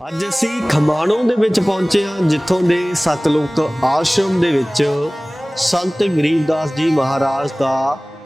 ਅੱਜ ਅਸੀਂ ਖਮਾਣੋਂ ਦੇ ਵਿੱਚ ਪਹੁੰਚੇ ਹਾਂ, ਜਿੱਥੋਂ ਦੇ ਸਤਲੁਕ ਆਸ਼ਰਮ ਦੇ ਵਿੱਚ ਸੰਤ ਗਰੀਬਦਾਸ ਜੀ ਮਹਾਰਾਜ ਦਾ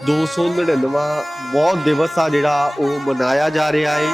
299ਵਾਂ ਬਹੁਤ ਦਿਵਸ ਆ ਜਿਹੜਾ ਉਹ ਮਨਾਇਆ ਜਾ ਰਿਹਾ ਹੈ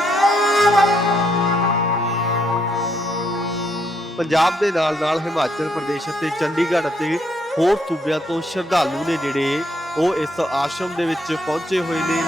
ਪੰਜਾਬ ਦੇ ਨਾਲ ਨਾਲ ਹਿਮਾਚਲ ਪ੍ਰਦੇਸ਼ ਅਤੇ ਚੰਡੀਗੜ੍ਹ ਅਤੇ ਹੋਰ ਸੂਬਿਆਂ ਤੋਂ ਸ਼ਰਧਾਲੂ ਨੇ ਜਿਹੜੇ ਉਹ ਇਸ ਆਸ਼ਰਮ ਦੇ ਵਿੱਚ ਪਹੁੰਚੇ ਹੋਏ ਨੇ।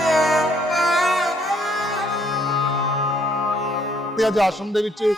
ਤੇ ਅੱਜ ਆਸ਼ਰਮ ਦੇ ਵਿੱਚ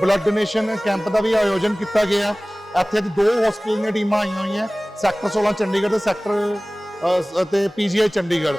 ਬਲੱਡ ਡੋਨੇਸ਼ਨ ਕੈਂਪ ਦਾ ਵੀ ਆਯੋਜਨ ਕੀਤਾ ਗਿਆ। ਇੱਥੇ ਅੱਜ ਦੋ ਹਸਪੀਟਲ ਦੀਆਂ ਟੀਮਾਂ ਆਈਆਂ ਹੋਈਆਂ। ਸੈਕਟਰ 16 ਚੰਡੀਗੜ੍ਹ ਤੇ ਸੈਕਟਰ ਅਹ, ਸ- ਤੇ ਪੀਜੀਆਈ ਚੰਡੀਗੜ੍ਹ।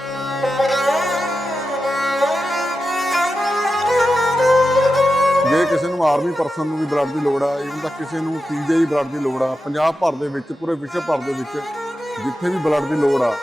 ਜੇ ਕਿਸੇ ਨੂੰ ਆਰਮੀ ਪਰਸਨ ਨੂੰ ਵੀ ਬਲੱਡ ਦੀ ਲੋੜ ਆ ਇਵਨ ਤਾਂ ਕਿਸੇ ਨੂੰ ਪੀਜੀਆਈ ਬਲੱਡ ਦੀ ਲੋੜ ਆ ਪੰਜਾਬ ਭਰ ਦੇ ਵਿੱਚ ਪੂਰੇ ਵਿਸ਼ਵ ਭਰ ਦੇ ਵਿੱਚ ਜਿੱਥੇ ਵੀ ਬਲੱਡ ਦੀ ਲੋੜ ਆ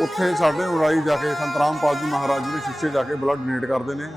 ਉੱਥੇ ਸਾਡੇ ਉਰਾਈ ਜਾ ਕੇ ਸੰਤ ਰਾਮਪਾਲ ਜੀ ਮਹਾਰਾਜ ਜੀ ਦੇ ਸ਼ਿਸ਼ੇ ਜਾ ਕੇ ਬਲੱਡ ਡੋਨੇਟ ਕਰਦੇ ਨੇ।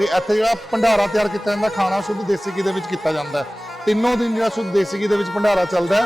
ਤੇ ਇੱਥੇ ਜਿਹੜਾ ਭੰਡਾਰਾ ਤਿਆਰ ਕੀਤਾ ਜਾਂਦਾ, ਖਾਣਾ ਸ਼ੁੱਧ ਦੇਸੀ ਘੀ ਦੇ ਵਿੱਚ ਕੀਤਾ ਜਾਂਦਾ ਤਿੰਨੋਂ ਦਿਨ ਜਿਹੜਾ ਸ਼ੁੱਧ ਦੇਸੀ ਘੀ ਦੇ ਵਿੱਚ ਭੰਡਾਰਾ ਚੱਲਦਾ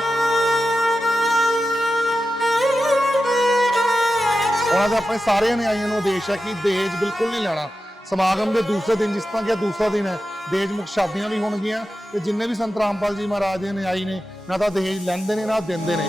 ਉਹਨਾਂ ਦਾ ਆਪਣੇ ਸਾਰਿਆਂ ਨੇ ਆਈਆਂ ਨੂੰ ਉਦੇਸ਼ ਹੈ ਕਿ ਦਹੇਜ ਬਿਲਕੁਲ ਨਹੀਂ ਲੈਣਾ। ਸਮਾਗਮ ਦੇ ਦੂਸਰੇ ਦਿਨ, ਜਿਸ ਤਰ੍ਹਾਂ ਕਿ ਦੂਸਰਾ ਦਿਨ ਹੈ, ਦਹੇਜ ਮੁਕਤ ਸ਼ਾਦੀਆਂ ਵੀ ਹੋਣਗੀਆਂ ਤੇ ਜਿੰਨੇ ਵੀ ਸੰਤ ਰਾਮਪਾਲ ਜੀ ਮਹਾਰਾਜ ਦੇ ਨਿਆਈ ਨੇ, ਨਾ ਤਾਂ ਦਹੇਜ ਲੈਂਦੇ ਨੇ, ਨਾ ਦਿੰਦੇ ਨੇ।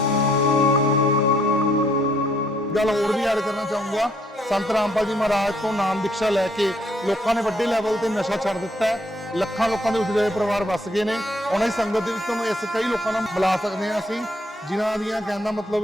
ਗੱਲ ਹੋਰ ਵੀ ਐਡ ਕਰਨਾ ਚਾਹੂੰਗਾ ਸੰਤ ਰਾਮਪਾਲ ਜੀ ਮਹਾਰਾਜ ਤੋਂ ਨਾਮ ਦੀਕਸ਼ਾ ਲੈ ਕੇ ਲੋਕਾਂ ਨੇ ਵੱਡੇ ਲੈਵਲ ਤੇ ਨਸ਼ਾ ਛੱਡ ਦਿੱਤਾ ਹੈ। ਲੱਖਾਂ ਲੋਕਾਂ ਦੇ ਉੱਜੜੇ ਪਰਿਵਾਰ ਵਸ ਗਏ ਨੇ। ਉਹਨਾਂ ਦੀ ਸੰਗਤ ਦੇ ਵਿੱਚ ਤੁਹਾਨੂੰ ਇਸ ਕਈ ਲੋਕਾਂ ਨੂੰ ਬੁਲਾ ਸਕਦੇ ਹਾਂ ਅਸੀਂ, ਜਿਨ੍ਹਾਂ ਦੀਆਂ ਕਹਿਣ ਮਤਲਬ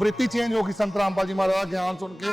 ਵ੍ਰਿਤੀ ਚੇਂਜ ਹੋ ਗਈ ਸੰਤ ਰਾਮਪਾਲ ਜੀ ਮਹਾਰਾਜ ਦਾ ਗਿਆਨ ਸੁਣ ਕੇ।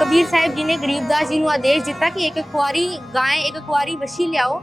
ਕਬੀਰ ਸਾਹਿਬ ਜੀ ਨੇ ਗਰੀਬਦਾਸ ਜੀ ਨੂੰ ਆਦੇਸ਼ ਦਿੱਤਾ ਕਿ ਇੱਕ ਕੁਆਰੀ ਗਾਂ ਇੱਕ ਕੁਆਰੀ ਵੱਛੀ ਲਿਆਓ।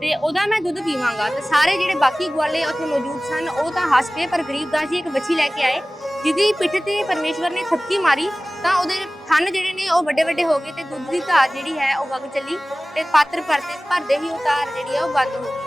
ਤੇ ਉਹਦਾ ਮੈਂ ਦੁੱਧ ਪੀਵਾਂਗਾ। ਤੇ ਸਾਰੇ ਜਿਹੜੇ ਬਾਕੀ ਗਵਾਲੇ ਉੱਥੇ ਮੌਜੂਦ ਸਨ, ਉਹ ਤਾਂ ਹੱਸ ਪਏ ਪਰ ਗਰੀਬਦਾਸ ਜੀ ਇੱਕ ਵੱਛੀ ਲੈ ਕੇ ਆਏ, ਜਿਹਦੀ ਪਿੱਠ ਤੇ ਪਰਮੇਸ਼ਵਰ ਨੇ ਥੱਪੀ ਮਾਰੀ, ਤਾਂ ਉਹਦੇ ਥਣ ਜਿਹੜੇ ਨੇ ਉਹ ਵੱਡੇ ਵੱਡੇ ਹੋ ਗਏ ਤੇ ਦੁੱਧ ਦੀ ਧਾਰ ਜਿਹੜੀ ਹੈ ਉਹ ਵਗ ਚੱਲੀ ਤੇ ਪਾਤਰ ਭਰਦੇ ਭਰਦੇ ਹੀ ਉਹ ਧਾਰ ਜਿਹੜੀ ਆ ਉਹ ਬੰਦ ਹੋ ਗਈ।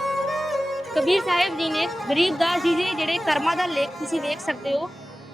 ਕਬੀਰ ਸਾਹਿਬ ਜੀ ਨੇ ਗਰੀਬਦਾਸ ਜੀ ਦੇ ਜਿਹੜੇ ਕਰਮਾਂ ਦਾ ਲੇਖ ਤੁਸੀਂ ਵੇਖ ਸਕਦੇ ਹੋ,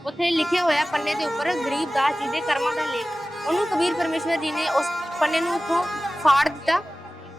ਉੱਥੇ ਲਿਖਿਆ ਹੋਇਆ ਪੰਨੇ ਦੇ ਉੱਪਰ ਗਰੀਬਦਾਸ ਜੀ ਦੇ ਕਰਮਾਂ ਦਾ ਲੇਖ। ਉਹਨੂੰ ਕਬੀਰ ਪਰਮੇਸ਼ਵਰ ਜੀ ਨੇ ਉਸ ਪੰਨੇ ਨੂੰ ਉੱਥੋਂ ਫਾੜ ਦਿੱਤਾ,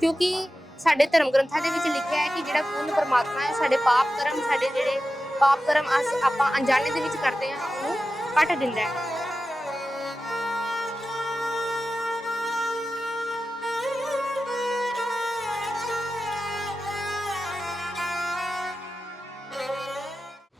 ਕਿਉਂਕਿ ਸਾਡੇ ਧਰਮ ਗ੍ਰੰਥਾਂ ਦੇ ਵਿੱਚ ਲਿਖਿਆ ਹੈ ਕਿ ਜਿਹੜਾ ਪੂਰਨ ਪਰਮਾਤਮਾ ਹੈ, ਸਾਡੇ ਪਾਪ ਕਰਮ, ਸਾਡੇ ਜਿਹੜੇ ਪਾਪ ਕਰਮ ਆਪਾਂ ਅਣਜਾਣੇ ਦੇ ਵਿੱਚ ਕਰਦੇ ਹਾਂ, ਉਹਨੂੰ ਕੱਟ ਦਿੰਦਾ ਹੈ।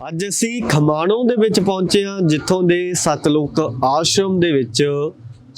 ਅੱਜ ਅਸੀਂ ਖਮਾਣੋਂ ਦੇ ਵਿੱਚ ਪਹੁੰਚੇ ਹਾਂ, ਜਿੱਥੋਂ ਦੇ ਸਤਲੁਕ ਆਸ਼ਰਮ ਦੇ ਵਿੱਚ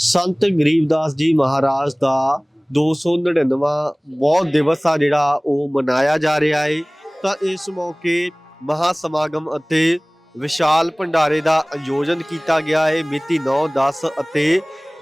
ਸੰਤ ਗਰੀਬਦਾਸ ਜੀ ਮਹਾਰਾਜ ਦਾ 299ਵਾਂ ਬਹੁਤ ਦਿਵਸ ਆ ਜਿਹੜਾ ਉਹ ਮਨਾਇਆ ਜਾ ਰਿਹਾ ਹੈ ਤਾਂ ਇਸ ਮੌਕੇ ਮਹਾ ਸਮਾਗਮ ਅਤੇ ਵਿਸ਼ਾਲ ਭੰਡਾਰੇ ਦਾ ਆਯੋਜਨ ਕੀਤਾ ਗਿਆ ਹੈ ਮਿਤੀ 9 10 ਅਤੇ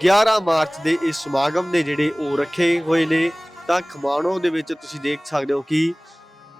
11 ਮਾਰਚ ਦੇ ਇਸ ਸਮਾਗਮ ਦੇ ਜਿਹੜੇ ਉਹ ਰੱਖੇ ਹੋਏ ਨੇ। ਤਾਂ ਖਮਾਣੋ ਦੇ ਵਿੱਚ ਤੁਸੀਂ ਦੇਖ ਸਕਦੇ ਹੋ ਕਿ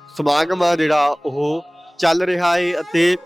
ਸਮਾਗਮ ਆ ਜਿਹੜਾ ਉਹ ਚੱਲ ਰਿਹਾ ਹੈ ਅਤੇ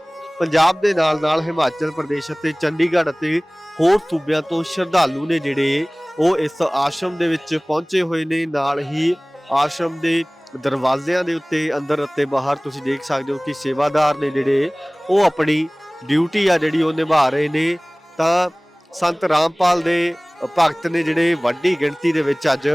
ਪੰਜਾਬ ਦੇ ਨਾਲ ਨਾਲ ਹਿਮਾਚਲ ਪ੍ਰਦੇਸ਼ ਅਤੇ ਚੰਡੀਗੜ੍ਹ ਅਤੇ ਹੋਰ ਸੂਬਿਆਂ ਤੋਂ ਸ਼ਰਧਾਲੂ ਨੇ ਜਿਹੜੇ ਉਹ ਇਸ ਆਸ਼ਰਮ ਦੇ ਵਿੱਚ ਪਹੁੰਚੇ ਹੋਏ ਨੇ। ਨਾਲ ਹੀ ਆਸ਼ਰਮ ਦੇ ਦਰਵਾਜ਼ਿਆਂ ਦੇ ਉੱਤੇ ਅੰਦਰ ਅਤੇ ਬਾਹਰ ਤੁਸੀਂ ਦੇਖ ਸਕਦੇ ਹੋ ਕਿ ਸੇਵਾਦਾਰ ਨੇ ਜਿਹੜੇ ਉਹ ਆਪਣੀ ਡਿਊਟੀ ਆ ਜਿਹੜੀ ਉਹ ਨਿਭਾ ਰਹੇ ਨੇ। ਤਾਂ ਸੰਤ ਰਾਮਪਾਲ ਦੇ ਭਗਤ ਨੇ ਜਿਹੜੇ ਵੱਡੀ ਗਿਣਤੀ ਦੇ ਵਿੱਚ ਅੱਜ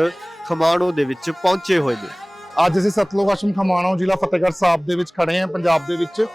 ਖਮਾਣੋ ਦੇ ਵਿੱਚ ਪਹੁੰਚੇ ਹੋਏ ਨੇ। ਅੱਜ ਅਸੀਂ ਸਤਲੁਜ ਆਸ਼ਰਮ ਖਮਾਣੋ ਜ਼ਿਲ੍ਹਾ ਫਤਿਹਗੜ੍ਹ ਸਾਹਿਬ ਦੇ ਵਿੱਚ ਖੜੇ ਹਾਂ ਪੰਜਾਬ ਦੇ ਵਿੱਚ।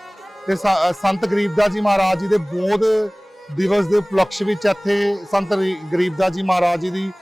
ਤੇ ਸ- ਅ, ਸੰਤ ਗਰੀਬਦਾਸ ਜੀ ਮਹਾਰਾਜ ਜੀ ਦੇ ਬੋਧ ਦਿਵਸ ਦੇ ਉਪਲਕਸ਼ ਵਿੱਚ ਇੱਥੇ ਸੰਤ ਰੀ- ਗਰੀਬਦਾਸ ਜੀ ਮਹਾਰਾਜ ਜੀ ਦੀ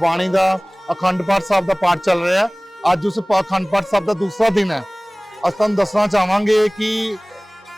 ਬਾਣੀ ਦਾ ਅਖੰਡ ਪਾਠ ਸਾਹਿਬ ਦਾ ਪਾਠ ਚੱਲ ਰਿਹਾ ਅੱਜ ਉਸ ਅਖੰਡ ਪਾਠ ਸਾਹਿਬ ਦਾ ਦੂਸਰਾ ਦਿਨ ਹੈ। ਅਸੀਂ ਤੁਹਾਨੂੰ ਦੱਸਣਾ ਚਾਹਾਂਗੇ ਕਿ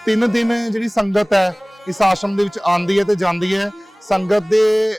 ਤਿੰਨ ਦਿਨ ਜਿਹੜੀ ਸੰਗਤ ਹੈ, ਇਸ ਆਸ਼ਰਮ ਦੇ ਵਿੱਚ ਆਂਦੀ ਹੈ ਤੇ ਜਾਂਦੀ ਹੈ। ਸੰਗਤ ਦੇ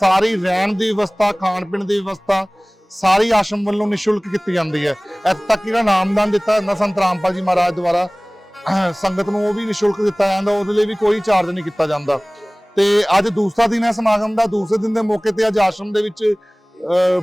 ਸਾਰੀ ਰਹਿਣ ਦੀ ਵਿਵਸਥਾ, ਖਾਣ ਪੀਣ ਦੀ ਵਿਵਸਥਾ ਸਾਰੀ ਆਸ਼ਰਮ ਵੱਲੋਂ ਨਿਸ਼ੁਲਕ ਕੀਤੀ ਜਾਂਦੀ ਹੈ। ਇੱਥੇ ਤੱਕ ਜਿਹੜਾ ਨਾਮਦਾਨ ਦਿੱਤਾ ਜਾਂਦਾ ਸੰਤ ਰਾਮਪਾਲ ਜੀ ਮਹਾਰਾਜ ਦੁਆਰਾ। ਸੰਗਤ ਨੂੰ ਉਹ ਵੀ ਨਿਸ਼ੁਲਕ ਦਿੱਤਾ ਜਾਂਦਾ ਉਹਦੇ ਲਈ ਵੀ ਕੋਈ ਚਾਰਜ ਨਹੀਂ ਕੀਤਾ ਜਾਂਦਾ। ਤੇ ਅੱਜ ਦੂਸਰਾ ਦਿਨ ਹੈ ਸਮਾਗਮ ਦਾ ਦੂਸਰੇ ਦਿਨ ਦੇ ਮੌਕੇ ਤੇ ਅੱਜ ਆਸ਼ਰਮ ਦੇ ਵਿੱਚ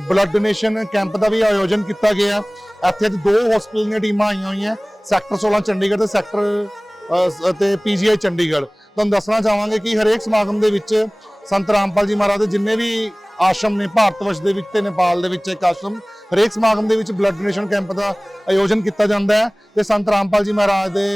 ਬਲੱਡ ਡੋਨੇਸ਼ਨ ਕੈਂਪ ਦਾ ਵੀ ਆਯੋਜਨ ਕੀਤਾ ਗਿਆ। ਇੱਥੇ ਅੱਜ ਦੋ ਹਸਪੀਟਲ ਦੀਆਂ ਟੀਮਾਂ ਆਈਆਂ ਹੋਈਆਂ ਸੈਕਟਰ 16 ਚੰਡੀਗੜ੍ਹ ਤੇ ਸੈਕਟਰ ਅਹ, ਸ- ਤੇ ਪੀਜੀਆਈ ਚੰਡੀਗੜ੍ਹ। ਤੁਹਾਨੂੰ ਦੱਸਣਾ ਚਾਹਾਂਗੇ ਕਿ ਹਰੇਕ ਸਮਾਗਮ ਦੇ ਵਿੱਚ ਸੰਤ ਰਾਮਪਾਲ ਜੀ ਮਹਾਰਾਜ ਦੇ ਜਿੰਨੇ ਵੀ ਆਸ਼ਰਮ ਨੇ, ਭਾਰਤ ਵਰਸ਼ ਦੇ ਵਿੱਚ ਤੇ ਨੇਪਾਲ ਦੇ ਵਿੱਚ ਇੱਕ ਆਸ਼ਰਮ, ਹਰੇਕ ਸਮਾਗਮ ਦੇ ਵਿੱਚ ਬਲੱਡ ਡੋਨੇਸ਼ਨ ਕੈਂਪ ਦਾ ਆਯੋਜਨ ਕੀਤਾ ਜਾਂਦਾ ਹੈ ਤੇ ਸੰਤ ਰਾਮਪਾਲ ਜੀ ਮਹਾਰਾਜ ਦੇ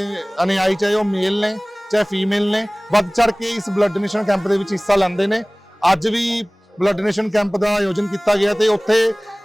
ਅਨੁਯਾਈ ਚਾਹੇ ਉਹ ਮੇਲ ਨੇ, ਚਾਹੇ ਫੀਮੇਲ ਨੇ, ਵੱਧ ਚੜ ਕੇ ਇਸ ਬਲੱਡ ਡੋਨੇਸ਼ਨ ਕੈਂਪ ਦੇ ਵਿੱਚ ਹਿੱਸਾ ਲੈਂਦੇ ਨੇ। ਅੱਜ ਵੀ ਬਲੱਡ ਡੋਨੇਸ਼ਨ ਕੈਂਪ ਦਾ ਆਯੋਜਨ ਕੀਤਾ ਗਿਆ ਤੇ ਉੱਥੇ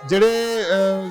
ਜਿਹੜੇ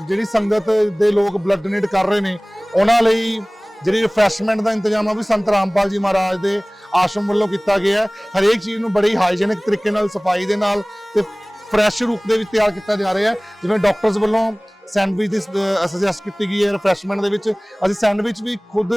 ਜਿਹੜੀ ਸੰਗਤ ਦੇ ਲੋਕ ਬਲੱਡ ਡੋਨੇਟ ਕਰ ਰਹੇ ਨੇ, ਉਹਨਾਂ ਲਈ ਜਿਹੜੀ ਰਿਫਰੈਸ਼ਮੈਂਟ ਦਾ ਇੰਤਜ਼ਾਮ ਆ ਵੀ ਸੰਤ ਰਾਮਪਾਲ ਜੀ ਮਹਾਰਾਜ ਦੇ ਆਸ਼ਰਮ ਵੱਲੋਂ ਕੀਤਾ ਗਿਆ ਹਰੇਕ ਚੀਜ਼ ਨੂੰ ਬੜੀ ਹਾਈਜੀਨਿਕ ਤਰੀਕੇ ਨਾਲ, ਸਫ਼ਾਈ ਦੇ ਨਾਲ ਤੇ ਫਰੈਸ਼ ਰੂਪ ਦੇ ਵਿੱਚ ਤਿਆਰ ਕੀਤਾ ਜਾ ਰਿਹਾ ਹੈ। ਜਿਵੇਂ ਡਾਕਟਰਸ ਵੱਲੋਂ ਸੈਂਡਵਿਚ ਦੀ ਸੁਜੈਸਟ ਕੀਤੀ ਗਈ ਹੈ ਰਿਫਰੈਸ਼ਮੈਂਟ ਦੇ ਵਿੱਚ। ਅਸੀਂ ਸੈਂਡਵਿਚ ਵੀ ਖੁਦ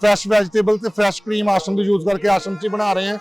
ਫਰੈਸ਼ ਵੈਜੀਟੇਬਲ ਤੇ ਫਰੈਸ਼ ਕਰੀਮ ਆਸ਼ਰਮ ਦੀ ਯੂਜ਼ ਕਰਕੇ ਆਸ਼ਰਮ 'ਚ ਹੀ ਬਣਾ ਰਹੇ ਹਾਂ।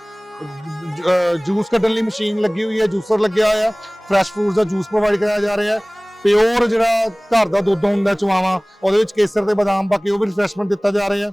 ਜੂਸ ਕੱਢਣ ਲਈ ਮਸ਼ੀਨ ਲੱਗੀ ਹੋਈ ਹੈ ਜੂਸਰ ਲੱਗਿਆ ਹੋਇਆ। ਹੈ ਫਰੈਸ਼ ਫਰੂਟਸ ਦਾ ਜੂਸ ਪ੍ਰੋਵਾਈਡ ਕਰਾਇਆ ਜਾ ਰਿਹਾ ਹੈ। ਪਿਓਰ ਜਿਹੜਾ ਘਰ ਦਾ ਦੁੱਧ ਹੁੰਦਾ ਚੁਆਵਾਂ ਉਹਦੇ ਵਿੱਚ ਕੇਸਰ ਤੇ ਬਦਾਮ ਪਾ ਕੇ ਉਹ ਵੀ ਰਿਫਰੈਸ਼ਮੈਂਟ ਦਿੱਤਾ ਜਾ ਰਿਹਾ ਹੈ।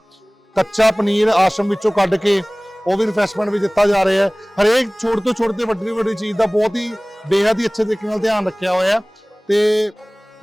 ਕੱਚਾ ਪਨੀਰ ਆਸ਼ਰਮ ਵਿੱਚੋਂ ਕੱਢ ਕੇ ਉਹ ਵੀ ਰਿਫਰੈਸ਼ਮੈਂਟ ਵੀ ਦਿੱਤਾ ਜਾ ਰਿਹਾ ਹੈ। ਹਰੇਕ ਛੋਟੇ ਤੋਂ ਛੋਟੇ ਵੱਡੀ ਵੱਡੀ ਚੀਜ਼ ਦਾ ਬਹੁਤ ਹੀ ਬੇਹੱਦ ਹੀ ਅੱਛੇ ਤਰੀਕੇ ਨਾਲ ਧਿਆਨ ਰੱਖਿਆ ਹੋਇਆ ਹੈ ਤੇ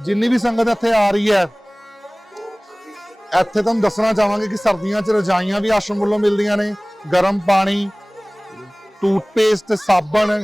ਜਿੰਨੀ ਵੀ ਸੰਗਤ ਇੱਥੇ ਆ ਰਹੀ ਹੈ, ਇੱਥੇ ਤੁਹਾਨੂੰ ਦੱਸਣਾ ਚਾਹਾਂਗੇ ਕਿ ਸਰਦੀਆਂ 'ਚ ਰਜਾਈਆਂ ਵੀ ਆਸ਼ਰਮ ਵੱਲੋਂ ਮਿਲਦੀਆਂ ਨੇ, ਗਰਮ ਪਾਣੀ, ਟੂਥਪੇਸਟ, ਸਾਬਣ,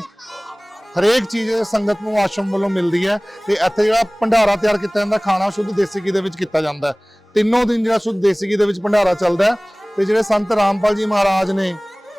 ਹਰੇਕ ਚੀਜ਼ ਸੰਗਤ ਨੂੰ ਆਸ਼ਰਮ ਵੱਲੋਂ ਮਿਲਦੀ ਹੈ ਤੇ ਇੱਥੇ ਜਿਹੜਾ ਭੰਡਾਰਾ ਤਿਆਰ ਕੀਤਾ ਜਾਂਦਾ, ਖਾਣਾ ਸ਼ੁੱਧ ਦੇਸੀ ਘੀ ਦੇ ਵਿੱਚ ਕੀਤਾ ਜਾਂਦਾ ਤਿੰਨੋਂ ਦਿਨ ਜਿਹੜਾ ਸ਼ੁੱਧ ਦੇਸੀ ਘੀ ਦੇ ਵਿੱਚ ਭੰਡਾਰਾ ਚੱਲਦਾ ਹੈ ਤੇ ਜਿਹੜੇ ਸੰਤ ਰਾਮਪਾਲ ਜੀ ਮਹਾਰਾਜ ਨੇ,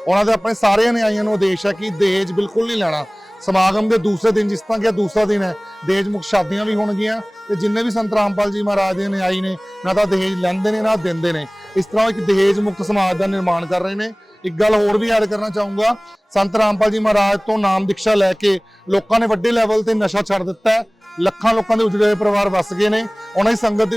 ਉਹਨਾਂ ਦੇ ਆਪਣੇ ਸਾਰੇ ਅਨੁਯਾਈਆਂ ਨੂੰ ਆਦੇਸ਼ ਹੈ ਕਿ ਦਹੇਜ ਬਿਲਕੁਲ ਨਹੀਂ ਲੈਣਾ। ਸਮਾਗਮ ਦੇ ਦੂਸਰੇ ਦਿਨ ਜਿਸ ਤਰ੍ਹਾਂ ਕਿ ਦੂਸਰਾ ਦਿਨ ਹੈ ਦਹੇਜ ਮੁਕਤ ਸ਼ਾਦੀਆਂ ਵੀ ਹੋਣਗੀਆਂ ਤੇ ਜਿੰਨੇ ਵੀ ਸੰਤ ਰਾਮਪਾਲ ਜੀ ਮਹਾਰਾਜ ਦੇ ਨਿਆਈ ਨੇ, ਨਾ ਤਾਂ ਦਹੇਜ ਲੈਂਦੇ ਨੇ, ਨਾ ਦਿੰਦੇ ਨੇ। ਇਸ ਤਰ੍ਹਾਂ ਉਹ ਇੱਕ ਦਹੇਜ ਮੁਕਤ ਸਮਾਜ ਦਾ ਨਿਰਮਾਣ ਕਰ ਰਹੇ ਨੇ। ਇੱਕ ਗੱਲ ਹੋਰ ਵੀ ਐਡ ਕਰਨਾ ਚਾਹੂੰਗਾ, ਸੰਤ ਰਾਮਪਾਲ ਜੀ ਮਹਾਰਾਜ ਤੋਂ ਨਾਮ ਦੀਕਸ਼ਾ ਲੈ ਕੇ ਲੋਕਾਂ ਨੇ ਵੱਡੇ ਲੈਵਲ ਤੇ ਨਸ਼ਾ ਛੱਡ ਦਿੱਤਾ ਹੈ। ਲੱਖਾਂ ਲੋਕਾਂ ਦੇ ਉਜੜੇ ਹੋਏ ਪਰਿਵਾਰ ਵਸ ਗਏ ਨੇ। ਉਹਨਾਂ ਦੀ ਸੰਗਤ ਦੇ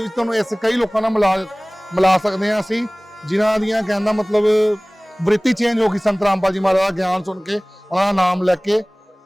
ਵਿੱਚ ਤੁਹਾਨੂੰ ਇਸ ਕਈ ਲੋਕਾਂ ਨਾਲ ਮਿਲਾ ਮਿਲਾ ਸਕਦੇ ਹਾਂ ਅਸੀਂ, ਜਿਨ੍ਹਾਂ ਦੀਆਂ ਕਹਿੰਦਾ ਮਤਲਬ, ਵ੍ਰਿਤੀ ਚੇਂਜ ਹੋ ਗਈ ਸੰਤ ਰਾਮਪਾਲ ਜੀ ਮਹਾਰਾਜ ਦਾ ਗਿਆਨ ਸੁਣ ਕੇ, ਉਹਨਾਂ ਦਾ ਨਾਮ ਲੈ ਕੇ।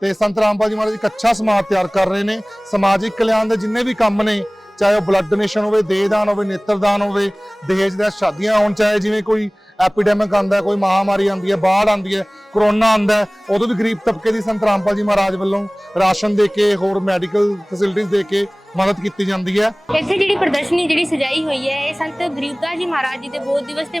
ਤੇ ਸੰਤ ਰਾਮਪਾਲ ਜੀ ਮਹਾਰਾਜ ਇੱਕ ਅੱਛਾ ਸਮਾਜ ਤਿਆਰ ਕਰ ਰਹੇ ਨੇ। ਸਮਾਜਿਕ ਕਲਿਆਣ ਦੇ ਜਿੰਨੇ ਵੀ ਕੰਮ ਨੇ, ਚਾਹੇ ਉਹ ਬਲੱਡ ਡੋਨੇਸ਼ਨ ਹੋਵੇ, ਦੇਹਦਾਨ ਹੋਵੇ, ਨੇਤਰਦਾਨ ਹੋਵੇ, ਦਹੇਜ ਦੀਆਂ ਸ਼ਾਦੀਆਂ ਹੋਣ, ਚਾਹੇ ਜਿਵੇਂ ਕੋਈ ਐਪੀਡੈਮਿਕ ਆਂਦਾ ਕੋਈ ਮਹਾਮਾਰੀ ਆਂਦੀ ਹੈ, ਬਾੜ ਆਂਦੀ ਹੈ ਕਰੋਨਾ ਆਂਦਾ ਉਦੋਂ ਵੀ ਗਰੀਬ ਤਬਕੇ ਦੀ ਸੰਤ ਰਾਮਪਾਲ ਜੀ ਮਹਾਰਾਜ ਵੱਲੋਂ ਰਾਸ਼ਨ ਦੇ ਕੇ, ਹੋਰ ਮੈਡੀਕਲ ਫੈਸਿਲਿਟੀਜ਼ ਦੇ ਕੇ ਮਦਦ ਕੀਤੀ ਜਾਂਦੀ ਹੈ। ਇੱਥੇ ਜਿਹੜੀ ਪ੍ਰਦਰਸ਼ਨੀ ਜਿਹੜੀ ਸਜਾਈ ਹੋਈ ਹੈ, ਇਹ ਸੰਤ ਗਰੀਬਦਾਸ ਜੀ ਮਹਾਰਾਜ ਜੀ ਦੇ ਬੋਧ ਦਿਵਸ ਦੇ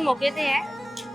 ਮੌਕੇ ਤੇ ਹੈ।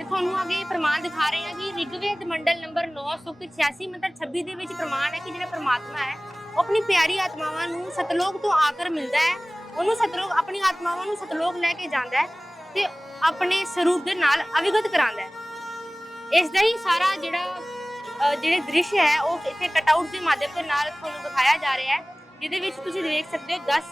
ਤੇ ਤੁਹਾਨੂੰ ਅੱਗੇ ਪ੍ਰਮਾਣ ਦਿਖਾ ਰਹੇ ਹਾਂ ਕਿ ਰਿਗਵੇਦ ਮੰਡਲ ਨੰਬਰ 9 ਸੁਕਤ 86 ਮਤਲਬ 26 ਦੇ ਵਿੱਚ ਪ੍ਰਮਾਣ ਹੈ ਕਿ ਜਿਹੜਾ ਪ੍ਰਮਾਤਮਾ ਹੈ, ਉਹ ਆਪਣੀ ਪਿਆਰੀ ਆਤਮਾਵਾਂ ਨੂੰ ਸਤਲੋਕ ਤੋਂ ਆਕਰ ਮਿਲਦਾ ਹੈ। ਉਹਨੂੰ ਸਤਲੋਕ, ਆਪਣੀ ਆਤਮਾਵਾਂ ਨੂੰ ਸਤਲੋਕ ਲੈ ਕੇ ਜਾਂਦਾ ਹੈ ਤੇ ਆਪਣੇ ਸਰੂਪ ਦੇ ਨਾਲ ਅਵਿਗਤ ਕਰਾਉਂਦਾ ਹੈ। ਇਸ ਦਾ ਹੀ ਸਾਰਾ ਜਿਹੜਾ ਜਿਹੜੇ ਦ੍ਰਿਸ਼ ਹੈ, ਉਹ ਇੱਥੇ ਕਟਆਊਟ ਦੇ ਮਾਧਿਅਮ ਦੇ ਨਾਲ ਤੁਹਾਨੂੰ ਦਿਖਾਇਆ ਜਾ ਰਿਹਾ ਹੈ। ਜਿਹਦੇ ਵਿੱਚ ਤੁਸੀਂ ਦੇਖ ਸਕਦੇ ਹੋ 10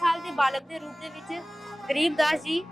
ਸਾਲ ਦੇ ਬਾਲਕ ਦੇ ਰੂਪ ਦੇ ਵਿੱਚ ਗਰੀਬ ਦਾਸ ਜੀ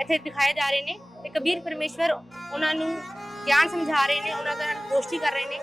ਇੱਥੇ ਦਿਖਾਏ ਜਾ ਰਹੇ ਨੇ। ਤੇ ਕਬੀਰ ਪਰਮੇਸ਼ਵਰ ਉਹਨਾਂ ਨੂੰ ਗਿਆਨ ਸਮਝਾ ਰਹੇ ਨੇ, ਉਹਨਾਂ ਦਾ ਗੋਸ਼ਟੀ ਕਰ ਰਹੇ ਨੇ।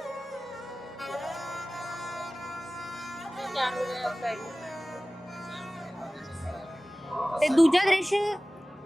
ਤੇ ਦੂਜਾ ਦ੍ਰਿਸ਼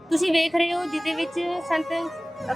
ਤੁਸੀਂ ਵੇਖ ਰਹੇ ਹੋ, ਜਿਹਦੇ ਵਿੱਚ ਸੰਤ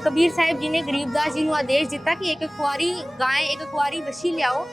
ਕਬੀਰ ਸਾਹਿਬ ਜੀ ਨੇ ਗਰੀਬਦਾਸ ਜੀ ਨੂੰ ਆਦੇਸ਼ ਦਿੱਤਾ ਕਿ ਇੱਕ ਕੁਆਰੀ ਗਾਂ ਇੱਕ ਕੁਆਰੀ ਵੱਛੀ ਲਿਆਓ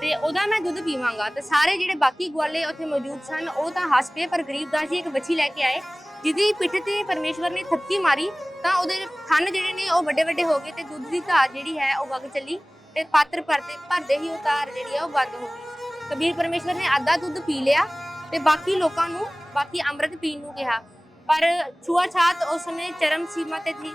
ਤੇ ਉਹਦਾ ਮੈਂ ਦੁੱਧ ਪੀਵਾਂਗਾ। ਤੇ ਸਾਰੇ ਜਿਹੜੇ ਬਾਕੀ ਗਵਾਲੇ ਉੱਥੇ ਮੌਜੂਦ ਸਨ, ਉਹ ਤਾਂ ਹੱਸ ਪਏ, ਪਰ ਗਰੀਬਦਾਸ ਜੀ ਇੱਕ ਵੱਛੀ ਲੈ ਕੇ ਆਏ। ਜਿਹਦੀ ਪਿੱਠ ਤੇ ਪਰਮੇਸ਼ਵਰ ਨੇ ਥੱਕੀ ਮਾਰੀ, ਤਾਂ ਉਹਦੇ ਥਣ ਜਿਹੜੇ ਨੇ ਉਹ ਵੱਡੇ ਵੱਡੇ ਹੋ ਗਏ ਤੇ ਦੁੱਧ ਦੀ ਧਾਰ ਜਿਹੜੀ ਹੈ ਉਹ ਵਗ ਚੱਲੀ ਤੇ ਪਾਤਰ ਭਰਦੇ ਭਰਦੇ ਹੀ ਉਹ ਧਾਰ ਜਿਹੜੀ ਹੈ ਉਹ ਬੰਦ ਹੋ ਗਈ। ਕਬੀਰ ਪਰਮੇਸ਼ਵਰ ਨੇ ਅੱਧਾ ਦੁੱਧ ਪੀ ਲਿਆ ਤੇ ਬਾਕੀ ਲੋਕਾਂ ਨੂੰ, ਬਾਕੀ ਅੰਮ੍ਰਿਤ ਪੀਣ ਨੂੰ ਕਿਹਾ। ਪਰ ਛੂਆਛਾਤ ਉਸ ਸਮੇਂ ਚਰਮ ਸੀਮਾ ਤੇ ਸੀ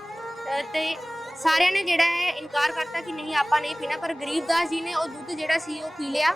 ਤੇ ਸਾਰਿਆਂ ਨੇ ਜਿਹੜਾ ਹੈ ਇਨਕਾਰ ਕਰਤਾ ਕਿ ਨਹੀਂ, ਆਪਾਂ ਨਹੀਂ ਪੀਣਾ, ਪਰ ਗਰੀਬਦਾਸ ਜੀ ਨੇ ਉਹ ਦੁੱਧ ਜਿਹੜਾ ਸੀ ਉਹ ਪੀ ਲਿਆ।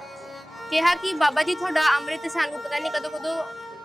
ਕਿਹਾ ਕਿ ਬਾਬਾ ਜੀ, ਤੁਹਾਡਾ ਅੰਮ੍ਰਿਤ ਸਾਨੂੰ ਪਤਾ ਨਹੀਂ ਕਦੋਂ ਕਦੋਂ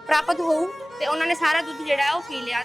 ਪ੍ਰਾਪਤ ਹੋਊ ਤੇ ਉਹਨਾਂ ਨੇ ਸਾਰਾ ਦੁੱਧ ਜਿਹੜਾ ਉਹ ਪੀ ਲਿਆ।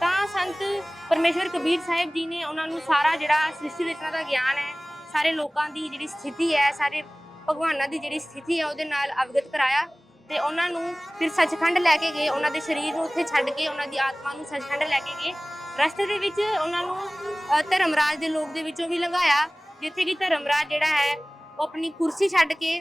ਤਾਂ ਸੰਤ ਪਰਮੇਸ਼ਵਰ ਕਬੀਰ ਸਾਹਿਬ ਜੀ ਨੇ ਉਹਨਾਂ ਨੂੰ ਸਾਰਾ ਜਿਹੜਾ ਸ੍ਰਿਸ਼ਟੀ ਰਚਨਾ ਦਾ ਗਿਆਨ ਹੈ ਸਾਰੇ ਲੋਕਾਂ ਦੀ ਜਿਹੜੀ ਸਥਿਤੀ ਹੈ ਸਾਰੇ ਭਗਵਾਨਾਂ ਦੀ ਜਿਹੜੀ ਸਥਿਤੀ ਹੈ ਉਹਦੇ ਨਾਲ ਅਵਗਤ ਕਰਾਇਆ ਤੇ ਉਹਨਾਂ ਨੂੰ ਫਿਰ ਸੱਚਖੰਡ ਲੈ ਕੇ ਗਏ। ਉਹਨਾਂ ਦੇ ਸਰੀਰ ਨੂੰ ਉੱਥੇ ਛੱਡ ਕੇ ਉਹਨਾਂ ਦੀ ਆਤਮਾ ਨੂੰ ਸੱਚਖੰਡ ਲੈ ਕੇ ਗਏ। ਰਸਤੇ ਦੇ ਵਿੱਚ ਉਹਨਾਂ ਨੂੰ ਅ, ਧਰਮਰਾਜ ਦੇ ਲੋਕ ਦੇ ਵਿੱਚੋਂ ਵੀ ਲੰਘਾਇਆ ਜਿੱਥੇ ਕਿ ਧਰਮਰਾਜ ਜਿਹੜਾ ਹੈ ਉਹ ਆਪਣੀ ਕੁਰਸੀ ਛੱਡ ਕੇ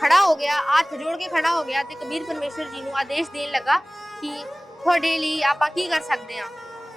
ਖੜਾ ਹੋ ਗਿਆ ਹੱਥ ਜੋੜ ਕੇ ਖੜਾ ਹੋ ਗਿਆ ਤੇ ਕਬੀਰ ਪਰਮੇਸ਼ਵਰ ਜੀ ਨੂੰ ਆਦੇਸ਼ ਦੇਣ ਲੱਗਾ ਕਿ ਤੁਹਾਡੇ ਲਈ ਆਪਾਂ ਕੀ ਕਰ ਸਕਦੇ ਹਾਂ।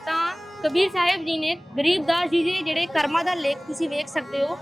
ਤਾਂ ਕਬੀਰ ਸਾਹਿਬ ਜੀ ਨੇ ਗਰੀਬਦਾਸ ਜੀ ਦੇ ਜਿਹੜੇ ਕਰਮਾਂ ਦਾ ਲੇਖ ਤੁਸੀਂ ਵੇਖ ਸਕਦੇ ਹੋ,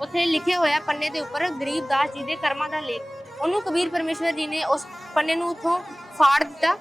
ਉੱਥੇ ਲਿਖਿਆ ਹੋਇਆ ਪੰਨੇ ਦੇ ਉੱਪਰ ਗਰੀਬਦਾਸ ਜੀ ਦੇ ਕਰਮਾਂ ਦਾ ਲੇਖ। ਉਹਨੂੰ ਕਬੀਰ ਪਰਮੇਸ਼ਵਰ ਜੀ ਨੇ ਉਸ ਪੰਨੇ ਨੂੰ ਉੱਥੋਂ ਫਾੜ ਦਿੱਤਾ,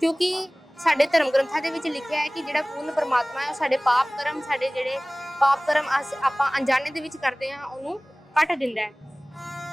ਕਿਉਂਕਿ ਸਾਡੇ ਧਰਮ ਗ੍ਰੰਥਾਂ ਦੇ ਵਿੱਚ ਲਿਖਿਆ ਹੈ ਕਿ ਜਿਹੜਾ ਪੂਰਨ ਪਰਮਾਤਮਾ ਹੈ, ਉਹ ਸਾਡੇ ਪਾਪ ਕਰਮ, ਸਾਡੇ ਜਿਹੜੇ ਪਾਪ ਕਰਮ ਅਸ- ਆਪਾਂ ਅਣਜਾਣੇ ਦੇ ਵਿੱਚ ਕਰਦੇ ਹਾਂ, ਉਹਨੂੰ ਕੱਟ ਦਿੰਦਾ ਹੈ।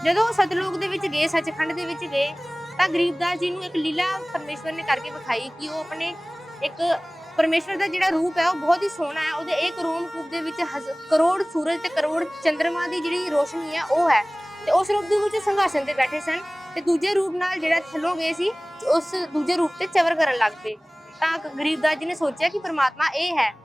ਜਦੋਂ ਉਹ ਸਤਲੁਕ ਦੇ ਵਿੱਚ ਗਏ, ਸੱਚਖੰਡ ਦੇ ਵਿੱਚ ਗਏ, ਤਾਂ ਗਰੀਬਦਾਸ ਜੀ ਨੂੰ ਇੱਕ ਲੀਲਾ ਪਰਮੇਸ਼ਵਰ ਨੇ ਕਰਕੇ ਵਿਖਾਈ ਕਿ ਉਹ ਆਪਣੇ ਇੱਕ ਪਰਮੇਸ਼ਵਰ ਦਾ ਜਿਹੜਾ ਰੂਪ ਹੈ, ਉਹ ਬਹੁਤ ਹੀ ਸੋਹਣਾ ਹੈ। ਉਹਦੇ ਇੱਕ ਰੋਮ ਕੂਪ ਦੇ ਵਿੱਚ ਹਜ਼- ਕਰੋੜ ਸੂਰਜ ਤੇ ਕਰੋੜ ਚੰ드ਰਮਾ ਦੀ ਜਿਹੜੀ ਰੋਸ਼ਨੀ ਹੈ, ਉਹ ਹੈ। ਤੇ ਉਸ ਰੂਪ ਦੇ ਵਿੱਚ ਸੰਘਾਸਨ ਤੇ ਬੈਠੇ ਸਨ। ਤੇ ਦੂਜੇ ਰੂਪ ਨਾਲ ਜਿਹੜਾ ਥੱਲੋਂ ਗਏ ਸੀ, ਉਸ ਦੂਜੇ ਰੂਪ ਤੇ ਚਵਰ ਕਰਨ ਲੱਗ ਪਏ। ਤਾਂ ਗਰੀਬਦਾਸ ਜੀ ਨੇ ਸੋਚਿਆ ਕਿ ਪਰਮਾਤਮਾ ਇਹ ਹੈ।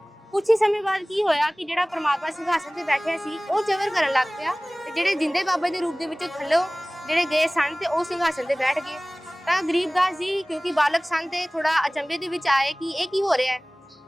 ਕੁਝ ਹੀ ਸਮੇਂ ਬਾਅਦ ਕੀ ਹੋਇਆ ਕਿ ਜਿਹੜਾ ਪ੍ਰਮਾਤਮਾ ਸਿੰਘਾਸਨ ਤੇ ਬੈਠਿਆ ਸੀ, ਉਹ ਚਵਰ ਕਰਨ ਲੱਗ ਪਿਆ ਤੇ ਜਿਹੜੇ ਜਿੰਦੇ ਬਾਬੇ ਦੇ ਰੂਪ ਦੇ ਵਿੱਚੋਂ ਥੱਲੋਂ ਜਿਹੜੇ ਗਏ ਸਨ ਤੇ ਉਹ ਸਿੰਘਾਸਨ ਤੇ ਬੈਠ ਗਏ। ਤਾਂ ਗਰੀਬਦਾਸ ਜੀ, ਕਿਉਂਕਿ ਬਾਲਕ ਸਨ ਤੇ ਥੋੜਾ ਅਚੰਭੇ ਦੇ ਵਿੱਚ ਆਏ ਕਿ ਇਹ ਕੀ ਹੋ ਰਿਹਾ ਹੈ?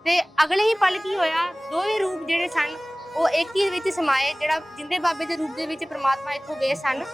ਤੇ ਅਗਲੇ ਹੀ ਪਲ ਕੀ ਹੋਇਆ? ਦੋਵੇਂ ਰੂਪ ਜਿਹੜੇ ਸਨ, ਉਹ ਇੱਕ ਹੀ ਵਿੱਚ ਸਮਾਏ, ਜਿਹੜਾ ਜਿੰਦੇ ਬਾਬੇ ਦੇ ਰੂਪ ਦੇ ਵਿੱਚ ਪ੍ਰਮਾਤਮਾ ਇੱਥੋਂ ਗਏ ਸਨ,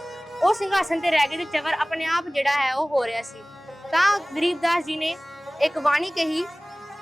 ਉਹ ਸਿੰਘਾਸਨ ਤੇ ਰਹਿ ਗਏ ਤੇ ਚਵਰ ਆਪਣੇ ਆਪ ਜਿਹੜਾ ਹੈ, ਉਹ ਹੋ ਰਿਹਾ ਸੀ। ਤਾਂ ਗਰੀਬਦਾਸ ਜੀ ਨੇ ਇੱਕ ਬਾਣੀ ਕਹੀ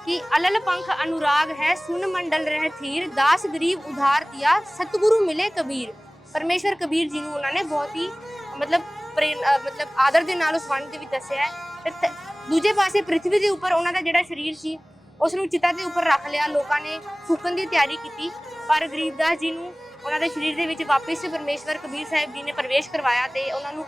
ਕਿ ਅਲਲ ਪੰਖ ਅਨੁਰਾਗ ਹੈ, ਸੁਨ ਮੰਡਲ ਰਹਿ ਥੀਰ, ਦਾਸ ਗਰੀਬ ਉਧਾਰ ਦਿਆ ਸਤਿਗੁਰੂ ਮਿਲੇ ਕਬੀਰ। ਪਰਮੇਸ਼ਰ ਕਬੀਰ ਜੀ ਨੂੰ ਉਹਨਾਂ ਨੇ ਬਹੁਤ ਹੀ ਮਤਲਬ ਪ੍ਰੇਮ ਮਤਲਬ ਆਦਰ ਦੇ ਨਾਲ ਉਸ ਵੰਡ ਦੇ ਵਿੱਚ ਦੱਸਿਆ ਹੈ। ਤੇ ਦੂਜੇ ਪਾਸੇ ਪ੍ਰithvi ਦੇ ਉੱਪਰ ਉਹਨਾਂ ਦਾ ਜਿਹੜਾ ਸਰੀਰ ਸੀ ਉਸ ਨੂੰ ਚਿਤਾ ਦੇ ਉੱਪਰ ਰੱਖ ਲਿਆ, ਲੋਕਾਂ ਨੇ ਫੂਕਣ ਦੀ ਤਿਆਰੀ ਕੀਤੀ। ਪਰ ਗਰੀਬਦਾਸ ਜੀ ਨੂੰ ਉਹਨਾਂ ਦੇ ਸਰੀਰ ਦੇ ਵਿੱਚ ਵਾਪਸ ਪਰਮੇਸ਼ਵਰ ਕਬੀਰ ਸਾਹਿਬ ਜੀ ਨੇ ਪ੍ਰਵੇਸ਼ ਕਰਵਾਇਆ ਤੇ ਉਹਨਾਂ ਨੂੰ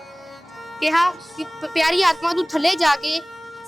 ਕਿਹਾ ਕਿ ਪਿਆਰੀ ਆਤਮਾ ਤੂੰ ਥੱਲੇ ਜਾ ਕੇ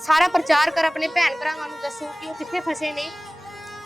ਸਾਰਾ ਪ੍ਰਚਾਰ ਕਰ ਆਪਣੇ ਭੈਣ ਭਰਾਵਾਂ ਨੂੰ ਦੱਸੋ ਕਿ ਉਹ ਕਿੱਥੇ ਫਸੇ ਨੇ।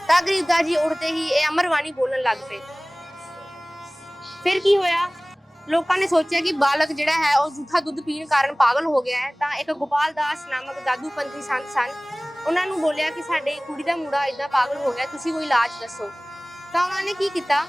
ਤਾਂ ਗਰੀਬਦਾਸ ਜੀ ਉੱਠਦੇ ਹੀ ਇਹ ਅਮਰਵਾਣੀ ਬੋਲਣ ਲੱਗ ਪਏ। ਫਿਰ ਕੀ ਹੋਇਆ? ਲੋਕਾਂ ਨੇ ਸੋਚਿਆ ਕਿ ਬਾਲਕ ਜਿਹੜਾ ਹੈ, ਉਹ ਜੂਠਾ ਦੁੱਧ ਪੀਣ ਕਾਰਨ ਪਾਗਲ ਹੋ ਗਿਆ ਹੈ। ਤਾਂ ਇੱਕ ਗੋਪਾਲ ਦਾਸ ਨਾਮਕ ਦਾਦੂ ਪੰਥੀ ਸੰਤ ਸਨ। ਉਹਨਾਂ ਨੂੰ ਬੋਲਿਆ ਕਿ ਸਾਡੇ ਕੁੜੀ ਦਾ ਮੁੰਡਾ ਇਦਾਂ ਪਾਗਲ ਹੋ ਗਿਆ, ਤੁਸੀਂ ਕੋਈ ਇਲਾਜ ਦੱਸੋ। ਤਾਂ ਉਹਨਾਂ ਨੇ ਕੀ ਕੀਤਾ?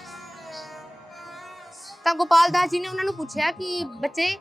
ਤਾਂ ਗੋਪਾਲ ਦਾਸ ਜੀ ਨੇ ਉਹਨਾਂ ਨੂੰ ਪੁੱਛਿਆ ਕਿ ਬੱਚੇ,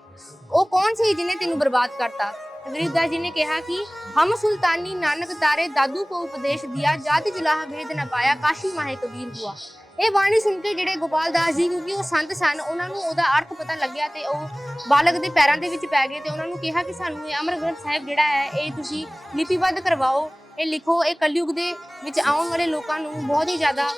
ਉਹ ਕੌਣ ਸੀ ਜਿਹਨੇ ਤੈਨੂੰ ਬਰਬਾਦ ਕਰਤਾ? ਗਰੀਬਦਾਸ ਜੀ ਨੇ ਕਿਹਾ ਕਿ ਹਮ ਸੁਲਤਾਨੀ ਨਾਨਕ ਤਾਰੇ ਦਾਦੂ ਕੋ ਉਪਦੇਸ਼ ਦਿਆ, ਜਾਤ ਜੁਲਾਹ ਭੇਦ ਨ ਪਾਇਆ, ਕਾਸ਼ੀ ਮਾਹੇ ਕਬੀਰ ਹੁਆ। ਇਹ ਬਾਣੀ ਸੁਣ ਕੇ ਜਿਹੜੇ ਗੋਪਾਲ ਦਾਸ ਜੀ ਕਿਉਂਕਿ ਉਹ ਸੰਤ ਸਨ, ਉਹਨਾਂ ਨੂੰ ਉਹਦਾ ਅਰਥ ਪਤਾ ਲੱਗਿਆ ਤੇ ਉਹ ਬਾਲਕ ਦੇ ਪੈਰਾਂ ਦੇ ਵਿੱਚ ਪੈ ਗਏ ਤੇ ਉਹਨਾਂ ਨੂੰ ਕਿਹਾ ਕਿ ਸਾਨੂੰ ਇਹ ਅਮਰ ਗ੍ਰੰਥ ਸਾਹਿਬ ਜਿਹੜਾ ਹੈ, ਇਹ ਤੁਸੀਂ ਲਿਪੀਬੱਧ ਕਰਵਾਓ, ਇਹ ਲਿਖੋ, ਇਹ ਕਲਯੁਗ ਦੇ ਵਿੱਚ ਆਉਣ ਵਾਲੇ ਲੋਕਾਂ ਨੂੰ ਬਹੁਤ ਹੀ ਜ਼ਿਆਦਾ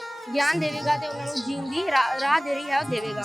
ਗਿਆਨ ਦੇਵੇਗਾ ਤੇ ਉਹਨਾਂ ਨੂੰ ਜੀਣ ਦੀ ਰਾ- ਰਾਹ ਜਿਹੜੀ ਹੈ, ਉਹ ਦੇਵੇਗਾ।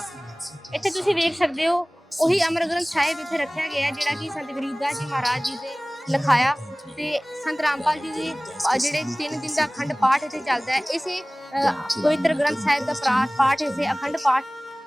ਇੱਥੇ ਤੁਸੀਂ ਵੇਖ ਸਕਦੇ ਹੋ ਉਹੀ ਅਮਰ ਗ੍ਰੰਥ ਸਾਹਿਬ ਇੱਥੇ ਰੱਖਿਆ ਗਿਆ ਹੈ, ਜਿਹੜਾ ਕਿ ਸੰਤ ਗਰੀਬਦਾਸ ਜੀ ਮਹਾਰਾਜ ਜੀ ਦੇ ਲਿਖਾਇਆ ਤੇ ਸੰਤ ਰਾਮਪਾਲ ਜੀ ਦੇ ਜਿਹੜੇ ਤਿੰਨ ਦਿਨ ਦਾ ਅਖੰਡ ਪਾਠ ਇੱਥੇ ਚੱਲਦਾ ਹੈ ਇਸੇ ਅ, ਪਵਿੱਤਰ ਗ੍ਰੰਥ ਸਾਹਿਬ ਦਾ ਪਾਠ ਇਸੇ ਅਖੰਡ ਪਾਠ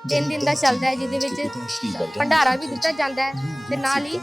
ਤਿੰਨ ਦਿਨ ਦਾ ਚੱਲਦਾ ਹੈ, ਜਿਹਦੇ ਵਿੱਚ ਭੰਡਾਰਾ ਵੀ ਦਿੱਤਾ ਜਾਂਦਾ ਹੈ ਤੇ ਨਾਲ ਹੀ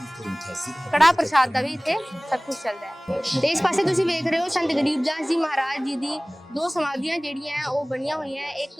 ਕੜਾ ਪ੍ਰਸ਼ਾਦ ਦਾ ਵੀ ਇੱਥੇ ਸਭ ਕੁਝ ਚੱਲਦਾ ਹੈ। ਤੇ ਇਸ ਪਾਸੇ ਤੁਸੀਂ ਵੇਖ ਰਹੇ ਹੋ ਸੰਤ ਗਰੀਬਦਾਸ ਜੀ ਮਹਾਰਾਜ ਜੀ ਦੀ ਦੋ ਸਮਾਧੀਆਂ ਜਿਹੜੀਆਂ ਉਹ ਬਣੀਆਂ ਹੋਈਆਂ ਇੱਕ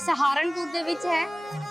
ਸਹਾਰਨਪੁਰ ਦੇ ਵਿੱਚ ਹੈ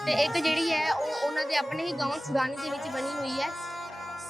ਤੇ ਇੱਕ ਜਿਹੜੀ ਹੈ, ਉਹ ਉਹਨਾਂ ਦੇ ਆਪਣੇ ਹੀ ਗਾਉਂ ਛੁਡਾਨੀ ਦੇ ਵਿੱਚ ਬਣੀ ਹੋਈ ਹੈ।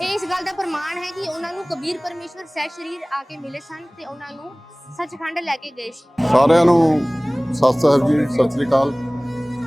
ਇਹ ਇਸ ਗੱਲ ਦਾ ਪ੍ਰਮਾਣ ਹੈ ਕਿ ਉਹਨਾਂ ਨੂੰ ਕਬੀਰ ਪਰਮੇਸ਼ਵਰ ਸਹਿ ਸ਼ਰੀਰ ਆ ਕੇ ਮਿਲੇ ਸਨ ਤੇ ਉਹਨਾਂ ਨੂੰ ਸੱਚਖੰਡ ਲੈ ਕੇ ਗਏ ਸੀ। ਸਾਰਿਆਂ ਨੂੰ ਸਤਿ ਸਾਹਿਬ ਜੀ, ਸਤਿ ਸ੍ਰੀ ਅਕਾਲ।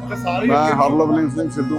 ਮੈਂ ਹਰਲਵਲੀਨ ਸਿੰਘ ਸਿੱਧੂ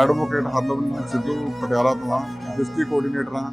ਐਡਵੋਕੇਟ ਹਰਲਵਲੀਨ ਸਿੰਘ ਸਿੱਧੂ ਪਟਿਆਲਾ ਤੋਂ ਹਾਂ ਡਿਸਟ੍ਰਿਕਟ ਕੋਆਰਡੀਨੇਟਰ ਹਾਂ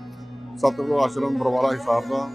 ਸਤਿਗੁਰੂ ਆਸ਼ਰਮ ਬਰਵਾਲਾ ਹਿਸਾਰ ਦਾ।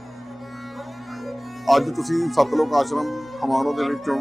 ਅੱਜ ਤੁਸੀਂ ਸਤਲੋਕ ਆਸ਼ਰਮ ਖਮਾਣੋ ਦੇ ਵਿੱਚੋਂ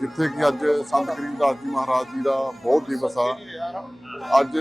ਜਿੱਥੇ ਕਿ ਅੱਜ ਸੰਤ ਗਰੀਬਦਾਸ ਜੀ ਮਹਾਰਾਜ ਜੀ ਦਾ ਬਹੁਤ ਦਿਵਸ ਆ। ਅੱਜ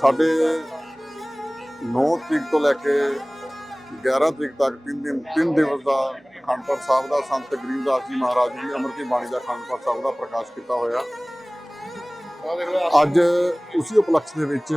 ਸਾਡੇ 9 ਤਰੀਕ ਤੋਂ ਲੈ ਕੇ 11 ਤਰੀਕ ਤੱਕ ਤਿੰਨ ਦਿਨ ਤਿੰਨ ਦਿਵਸ ਦਾ ਅਖੰਡ ਪਾਠ ਸਾਹਿਬ ਦਾ ਸੰਤ ਗਰੀਬਦਾਸ ਜੀ ਮਹਾਰਾਜ ਜੀ ਅੰਮ੍ਰਿਤੀ ਬਾਣੀ ਦਾ ਅਖੰਡ ਪਾਠ ਸਾਹਿਬ ਦਾ ਪ੍ਰਕਾਸ਼ ਕੀਤਾ ਹੋਇਆ। ਅੱਜ ਉਸੇ ਉਪਲਕਸ਼ ਦੇ ਵਿੱਚ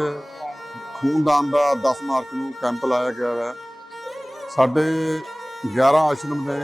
ਖੂਨਦਾਨ ਦਾ 10 ਮਾਰਚ ਨੂੰ ਕੈਂਪ ਲਾਇਆ ਗਿਆ ਹੈ। ਸਾਡੇ 11 ਆਸ਼ਰਮ ਨੇ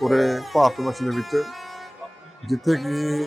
ਪੂਰੇ ਭਾਰਤ ਵਰਸ਼ ਦੇ ਵਿੱਚ ਜਿੱਥੇ ਕਿ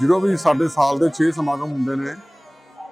ਜਦੋਂ ਵੀ ਸਾਡੇ ਸਾਲ ਦੇ 6 ਸਮਾਗਮ ਹੁੰਦੇ ਨੇ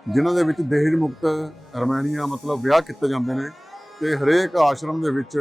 ਜਿਨ੍ਹਾਂ ਦੇ ਵਿੱਚ ਦਹੇਜ ਮੁਕਤ ਰਮੈਣੀਆਂ ਮਤਲਬ ਵਿਆਹ ਕੀਤੇ ਜਾਂਦੇ ਨੇ ਤੇ ਹਰੇਕ ਆਸ਼ਰਮ ਦੇ ਵਿੱਚ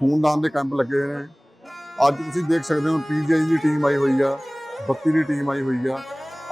ਖੂਨਦਾਨ ਦੇ ਕੈਂਪ ਲੱਗੇ ਨੇ। ਅੱਜ ਤੁਸੀਂ ਦੇਖ ਸਕਦੇ ਹੋ ਪੀਜੀਆਈ ਦੀ ਟੀਮ ਆਈ ਹੋਈ ਆ 32 ਦੀ ਟੀਮ ਆਈ ਹੋਈ ਆ।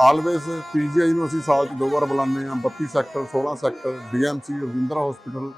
ਆਲਵੇਸ ਪੀਜੀਆਈ ਨੂੰ ਅਸੀਂ ਸਾਲ 'ਚ ਦੋ ਵਾਰ ਬੁਲਾਉਂਦੇ ਆ 32 sector 16 sector, DMC, Ravindra hospital,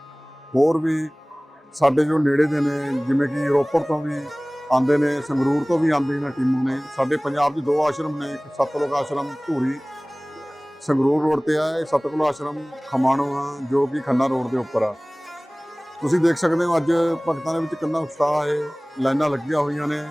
ਹੋਰ ਵੀ ਸਾਡੇ ਜੋ ਨੇੜੇ ਦੇ ਨੇ, ਜਿਵੇਂ ਕਿ ਰੋਪੜ ਤੋਂ ਵੀ ਆਉਂਦੇ ਨੇ, ਸੰਗਰੂਰ ਤੋਂ ਵੀ ਆਉਂਦੇ ਨੇ ਟੀਮਾਂ ਨੇ। ਸਾਡੇ ਪੰਜਾਬ 'ਚ ਦੋ ਆਸ਼ਰਮ ਨੇ, ਇੱਕ ਸਤਲੋਕ ਆਸ਼ਰਮ ਧੂਰੀ, ਸੰਗਰੂਰ ਰੋਡ ਤੇ ਆ, ਇਹ ਸਤਿਗੁਰੂ ਆਸ਼ਰਮ ਖਮਾਣੋ ਆ, ਜੋ ਕਿ ਖੰਨਾ ਰੋਡ ਦੇ ਉੱਪਰ ਆ। ਤੁਸੀਂ ਦੇਖ ਸਕਦੇ ਹੋ ਅੱਜ ਭਗਤਾਂ ਦੇ ਵਿੱਚ ਕਿੰਨਾ ਉਤਸ਼ਾਹ ਹੈ, ਲਾਈਨਾਂ ਲੱਗੀਆਂ ਹੋਈਆਂ ਨੇ।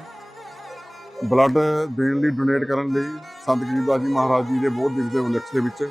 ਬਲੱਡ ਦੇਣ ਲਈ ਡੋਨੇਟ ਕਰਨ ਲਈ ਸੰਤ ਗਰੀਬਦਾਸ ਜੀ ਮਹਾਰਾਜ ਜੀ ਦੇ ਬਹੁਤ ਦਿਵਸ ਦੇ ਉਲਕਸ਼ ਦੇ ਵਿੱਚ।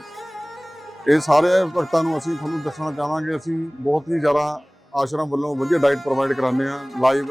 ਇਹ ਸਾਰੇ ਭਗਤਾਂ ਨੂੰ ਅਸੀਂ ਤੁਹਾਨੂੰ ਦੱਸਣਾ ਚਾਹਾਂਗੇ, ਅਸੀਂ ਬਹੁਤ ਹੀ ਜ਼ਿਆਦਾ ਆਸ਼ਰਮ ਵੱਲੋਂ ਵਧੀਆ ਡਾਈਟ ਪ੍ਰੋਵਾਈਡ ਕਰਾਉਂਦੇ ਆ ਲਾਈਵ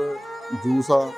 ਜੂਸ ਆ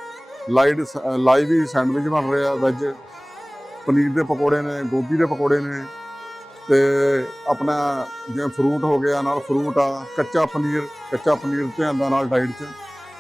ਲਾਈਡ ਲਾਈਵ ਹੀ ਸੈਂਡਵਿਚ ਬਣ ਰਹੇ ਆ ਵੈਜ ਪਨੀਰ ਦੇ ਪਕੌੜੇ ਨੇ, ਗੋਭੀ ਦੇ ਪਕੌੜੇ ਨੇ। ਤੇ ਆਪਣਾ ਜਿਵੇਂ ਫਰੂਟ ਹੋ ਗਿਆ, ਨਾਲ ਫਰੂਟ ਆ, ਕੱਚਾ ਪਨੀਰ ਕੱਚਾ ਪਨੀਰ ਧਿਆਨ ਨਾਲ ਡਾਈਟ 'ਚ।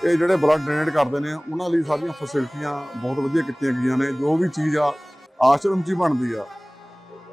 ਇਹ ਜਿਹੜੇ ਬਲੱਡ ਡੋਨੇਟ ਕਰਦੇ ਨੇ, ਉਹਨਾਂ ਲਈ ਸਾਰੀਆਂ ਫੈਸਿਲਿਟੀਆਂ ਬਹੁਤ ਵਧੀਆ ਕੀਤੀਆਂ ਗਈਆਂ ਨੇ। ਜੋ ਵੀ ਚੀਜ਼ ਆ, ਆਸ਼ਰਮ 'ਚ ਹੀ ਬਣਦੀ ਆ।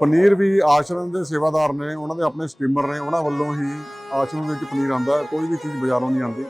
ਪਨੀਰ ਵੀ ਆਸ਼ਰਮ ਦੇ ਸੇਵਾਦਾਰ ਨੇ, ਉਹਨਾਂ ਦੇ ਆਪਣੇ ਸਟੀਮਰ ਨੇ, ਉਹਨਾਂ ਵੱਲੋਂ ਹੀ ਆਸ਼ਰਮ ਦੇ ਵਿੱਚ ਪਨੀਰ ਆਉਂਦਾ। ਕੋਈ ਵੀ ਚੀਜ਼ ਬਾਜ਼ਾਰੋਂ ਨਹੀਂ ਆਉਂਦੀ।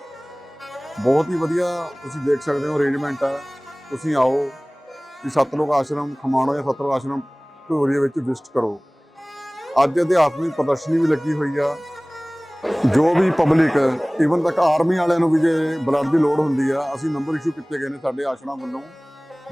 ਬਹੁਤ ਹੀ ਵਧੀਆ ਤੁਸੀਂ ਦੇਖ ਸਕਦੇ ਹੋ ਅਰੇਂਜਮੈਂਟ ਆ। ਤੁਸੀਂ ਆਓ ਕਿ ਸਤਲੋਕ ਆਸ਼ਰਮ, ਖਮਾਣੋ ਜਾਂ ਸਤਲੋਕ ਆਸ਼ਰਮ ਧੂਰੀ ਵਿੱਚ ਵਿਜ਼ਿਟ ਕਰੋ। ਅੱਜ ਅਧਿਆਤਮਿਕ ਪ੍ਰਦਰਸ਼ਨੀ ਵੀ ਲੱਗੀ ਹੋਈ ਆ। ਜੋ ਵੀ ਪਬਲਿਕ ਇਵਨ ਤੱਕ ਆਰਮੀ ਵਾਲਿਆਂ ਨੂੰ ਵੀ ਜੇ ਬਲੱਡ ਦੀ ਲੋੜ ਹੁੰਦੀ ਆ, ਅਸੀਂ ਨੰਬਰ ਇਸ਼ੂ ਕੀਤੇ ਗਏ ਨੇ ਸਾਡੇ ਆਸ਼ਰਮ ਵੱਲੋਂ।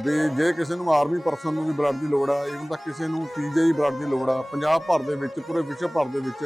ਵੀ ਜੇ ਕਿਸੇ ਨੂੰ ਆਰਮੀ ਪਰਸਨ ਨੂੰ ਵੀ ਬਲੱਡ ਦੀ ਲੋੜ ਆ ਇਵਨ ਤੱਕ ਕਿਸੇ ਨੂੰ ਪੀਜੀਆਈ ਬਲੱਡ ਦੀ ਲੋੜ ਆ, ਪੰਜਾਬ ਭਰ ਦੇ ਵਿੱਚ, ਪੂਰੇ ਵਿਸ਼ਵ ਭਰ ਦੇ ਵਿੱਚ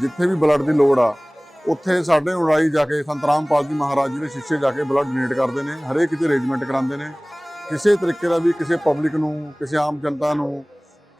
ਜਿੱਥੇ ਵੀ ਬਲੱਡ ਦੀ ਲੋੜ ਆ, ਉੱਥੇ ਸਾਡੇ ਉੜਾਈ ਜਾ ਕੇ ਸੰਤ ਰਾਮਪਾਲ ਜੀ ਮਹਾਰਾਜ ਜੀ ਦੇ ਸ਼ਿਸ਼ੇ ਜਾ ਕੇ ਬਲੱਡ ਡੋਨੇਟ ਕਰਦੇ ਨੇ, ਹਰੇਕ ਕਿਤੇ ਅਰੇਂਜਮੈਂਟ ਕਰਾਉਂਦੇ ਨੇ। ਕਿਸੇ ਤਰੀਕੇ ਦਾ ਵੀ ਕਿਸੇ ਪਬਲਿਕ ਨੂੰ, ਕਿਸੇ ਆਮ ਜਨਤਾ ਨੂੰ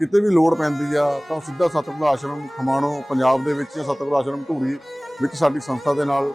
ਕਿਤੇ ਵੀ ਲੋੜ ਪੈਂਦੀ ਆ, ਤਾਂ ਉਹ ਸਿੱਧਾ ਸਤਿਗੁਰੂ ਆਸ਼ਰਮ ਖਮਾਣੋ ਪੰਜਾਬ ਦੇ ਵਿੱਚ ਜਾਂ ਸਤਿਗੁਰ ਆਸ਼ਰਮ ਧੂਰੀ ਵਿੱਚ ਸਾਡੀ ਸੰਸਥਾ ਦੇ ਨਾਲ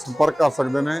ਸੰਪਰਕ ਕਰ ਸਕਦੇ ਨੇ।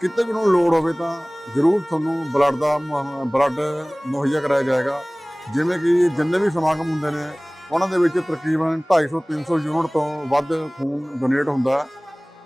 ਕਿਤੇ ਵੀ ਉਹਨਾਂ ਨੂੰ ਲੋੜ ਹੋਵੇ ਤਾਂ ਜ਼ਰੂਰ ਤੁਹਾਨੂੰ ਬਲੱਡ ਦਾ, ਬਲੱਡ ਮੁਹੱਈਆ ਕਰਾਇਆ ਜਾਏਗਾ। ਜਿਵੇਂ ਕਿ ਜਿੰਨੇ ਵੀ ਸਮਾਗਮ ਹੁੰਦੇ ਨੇ, ਉਹਨਾਂ ਦੇ ਵਿੱਚ ਤਕਰੀਬਨ 250 300 ਯੂਨਿਟ ਤੋਂ ਵੱਧ ਖੂਨ ਡੋਨੇਟ ਹੁੰਦਾ। ਹੈ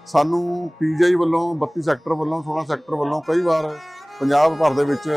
ਸਾਨੂੰ ਪੀਜੀਆਈ ਵੱਲੋਂ 32 ਸੈਕਟਰ ਵੱਲੋਂ 16 ਸੈਕਟਰ ਵੱਲੋਂ ਕਈ ਵਾਰ ਪੰਜਾਬ ਭਰ ਦੇ ਵਿੱਚ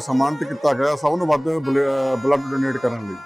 ਸਨਮਾਨਿਤ ਕੀਤਾ ਗਿਆ ਸਭ ਨੂੰ ਵੱਧ ਬਲੱਡ ਡੋਨੇਟ ਕਰਨ ਲਈ।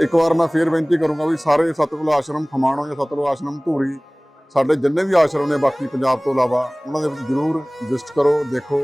ਇੱਕ ਵਾਰ ਮੈਂ ਫੇਰ ਬੇਨਤੀ ਕਰੂੰਗਾ ਵੀ ਸਾਰੇ ਸਤਿਗੁਰੂ ਆਸ਼ਰਮ ਖਮਾਣੋ ਜਾਂ ਸਤਿਗੁਰੂ ਆਸ਼ਰਮ ਧੂਰੀ, ਸਾਡੇ ਜਿੰਨੇ ਵੀ ਆਸ਼ਰਮ ਨੇ ਬਾਕੀ ਪੰਜਾਬ ਤੋਂ ਇਲਾਵਾ, ਉਹਨਾਂ ਦੇ ਵਿੱਚ ਜ਼ਰੂਰ ਵਿਜ਼ਿਟ ਕਰੋ, ਦੇਖੋ।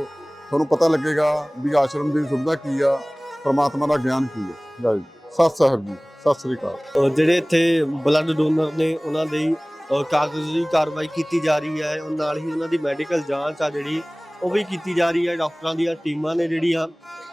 ਤੁਹਾਨੂੰ ਪਤਾ ਲੱਗੇਗਾ ਵੀ ਆਸ਼ਰਮ ਦੀ ਸੁਵਿਧਾ ਕੀ ਆ, ਪਰਮਾਤਮਾ ਦਾ ਗਿਆਨ ਕੀ ਹੈ ਜੈ ਸਤਿ ਸਾਹਿਬ ਜੀ, ਸਤਿ ਸ੍ਰੀ ਅਕਾਲ। ਜਿਹੜੇ ਇੱਥੇ ਬਲੱਡ ਡੋਨਰ ਨੇ, ਉਹਨਾਂ ਲਈ ਅਹ, ਕਾਗਜ਼ੀ ਕਾਰਵਾਈ ਕੀਤੀ ਜਾ ਰਹੀ ਹੈ, ਉਹ ਨਾਲ ਹੀ ਉਹਨਾਂ ਦੀ ਮੈਡੀਕਲ ਜਾਂਚ ਆ ਜਿਹੜੀ ਉਹ ਵੀ ਕੀਤੀ ਜਾ ਰਹੀ ਹੈ, ਡਾਕਟਰਾਂ ਦੀਆਂ ਟੀਮਾਂ ਨੇ ਜਿਹੜੀਆਂ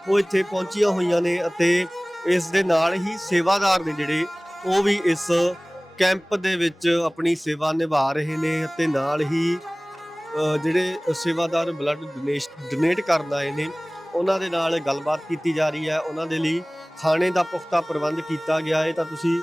ਉਹ ਇੱਥੇ ਪਹੁੰਚੀਆਂ ਹੋਈਆਂ ਨੇ ਅਤੇ ਇਸ ਦੇ ਨਾਲ ਹੀ ਸੇਵਾਦਾਰ ਨੇ ਜਿਹੜੇ, ਉਹ ਵੀ ਇਸ ਕੈਂਪ ਦੇ ਵਿੱਚ ਆਪਣੀ ਸੇਵਾ ਨਿਭਾ ਰਹੇ ਨੇ ਅਤੇ ਨਾਲ ਹੀ ਜਿਹੜੇ ਸੇਵਾਦਾਰ ਬਲੱਡ ਡੋਨੇਟ ਕਰਨ ਆਏ ਨੇ, ਉਹਨਾਂ ਦੇ ਨਾਲ ਗੱਲਬਾਤ ਕੀਤੀ ਜਾ ਰਹੀ ਹੈ। ਉਹਨਾਂ ਦੇ ਲਈ ਖਾਣੇ ਦਾ ਪੁਖਤਾ ਪ੍ਰਬੰਧ ਕੀਤਾ ਗਿਆ ਹੈ। ਤਾਂ ਤੁਸੀਂ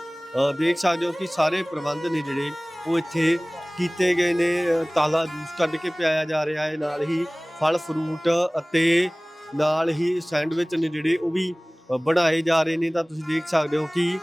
ਦੇਖ ਸਕਦੇ ਹੋ ਕਿ ਸਾਰੇ ਪ੍ਰਬੰਧ ਨੇ ਜਿਹੜੇ, ਉਹ ਇੱਥੇ ਕੀਤੇ ਗਏ ਨੇ। ਤਾਲਾ ਜੂਸ ਕੱਢ ਕੇ ਪਿਆਇਆ ਜਾ ਰਿਹਾ ਹੈ। ਨਾਲ ਹੀ ਫਲ ਫਰੂਟ ਅਤੇ ਨਾਲ ਹੀ ਸੈਂਡਵਿਚ ਨੇ ਜਿਹੜੇ ਉਹ ਵੀ ਬਣਾਏ ਜਾ ਰਹੇ ਨੇ। ਤਾਂ ਤੁਸੀਂ ਦੇਖ ਸਕਦੇ ਹੋ ਕਿ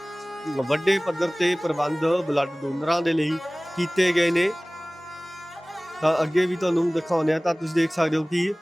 ਵੱਡੇ ਪੱਧਰ ਤੇ ਪ੍ਰਬੰਧ ਬਲੱਡ ਡੋਨਰਾਂ ਦੇ ਲਈ ਕੀਤੇ ਗਏ ਨੇ। ਤਾਂ ਅੱਗੇ ਵੀ ਤੁਹਾਨੂੰ ਦਿਖਾਉਂਦੇ ਆ ਤਾਂ ਤੁਸੀਂ ਦੇਖ ਸਕਦੇ ਹੋ ਕਿ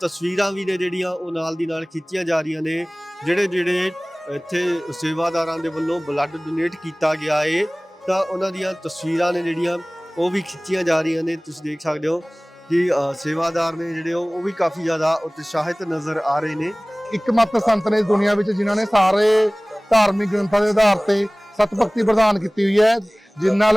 ਤਸਵੀਰਾਂ ਵੀ ਨੇ ਜਿਹੜੀਆਂ ਉਹ ਨਾਲ ਦੀ ਨਾਲ ਖਿੱਚੀਆਂ ਜਾ ਰਹੀਆਂ ਨੇ। ਜਿਹੜੇ ਜਿਹੜੇ ਇੱਥੇ ਸੇਵਾਦਾਰਾਂ ਦੇ ਵੱਲੋਂ ਬਲੱਡ ਡੋਨੇਟ ਕੀਤਾ ਗਿਆ ਏ, ਤਾਂ ਉਹਨਾਂ ਦੀਆਂ ਤਸਵੀਰਾਂ ਨੇ ਜਿਹੜੀਆਂ ਉਹ ਵੀ ਖਿੱਚੀਆਂ ਜਾ ਰਹੀਆਂ ਨੇ। ਤੁਸੀਂ ਦੇਖ ਸਕਦੇ ਹੋ ਕਿ ਸੇਵਾਦਾਰ ਨੇ ਜਿਹੜੇ ਉਹ ਵੀ ਕਾਫੀ ਜ਼ਿਆਦਾ ਉਤਸ਼ਾਹਿਤ ਨਜ਼ਰ ਆ ਰਹੇ ਨੇ। ਇੱਕਮਾਤਰ ਸੰਤ ਨੇ ਦੁਨੀਆ ਵਿੱਚ ਜਿਨ੍ਹਾਂ ਨੇ ਸਾਰੇ ਧਾਰਮਿਕ ਗ੍ਰੰਥਾਂ ਦੇ ਆਧਾਰ ਤੇ ਸਤਭਗਤੀ ਪ੍ਰਦਾਨ ਕੀਤੀ ਹੋਈ ਹੈ, ਜਿਸ ਨਾਲ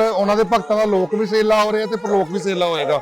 ਉਹਨਾਂ ਦੇ ਭਗਤਾਂ ਦਾ ਲੋਕ ਵੀ ਸੇਲਾ ਹੋ ਰਿਹਾ ਤੇ ਪਰਲੋਕ ਵੀ ਸੇਲਾ ਹੋਏਗਾ।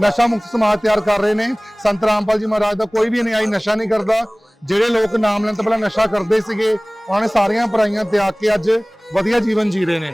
ਨਸ਼ਾ ਮੁਕਤ ਸਮਾਜ ਤਿਆਰ ਕਰ ਰਹੇ ਨੇ। ਸੰਤ ਰਾਮਪਾਲ ਜੀ ਮਹਾਰਾਜ ਦਾ ਕੋਈ ਵੀ ਅਨਿਆਈ ਨਸ਼ਾ ਨਹੀਂ ਕਰਦਾ। ਜਿਹੜੇ ਲੋਕ ਨਾਮ ਲੈਣ ਤੋਂ ਪਹਿਲਾਂ ਨਸ਼ਾ ਕਰਦੇ ਸੀਗੇ, ਉਹਨਾਂ ਨੇ ਸਾਰੀਆਂ ਪਰਾਈਆਂ ਤਿਆਗ ਕੇ ਅੱਜ ਵਧੀਆ ਜੀਵਨ ਜੀ ਰਹੇ ਨੇ।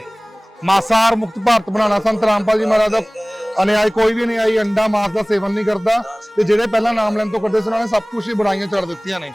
ਮਾਸਾਹਾਰ ਮੁਕਤ ਭਾਰਤ ਬਣਾਉਣਾ ਸੰਤ ਰਾਮਪਾਲ ਜੀ ਮਹਾਰਾਜ ਦਾ ਅਨਿਆਈ ਕੋਈ ਵੀ ਅਨਿਆਈ ਅੰਡਾ ਮਾਸ ਦਾ ਸੇਵਨ ਨਹੀਂ ਕਰਦਾ। ਤੇ ਜਿਹੜੇ ਪਹਿਲਾਂ ਨਾਮ ਲੈਣ ਤੋਂ ਕਰਦੇ ਸੀ, ਉਹਨਾਂ ਨੇ ਸਭ ਕੁਝ ਹੀ ਬੁਰਾਈਆਂ ਚੜ ਦਿੱਤੀਆਂ ਨੇ।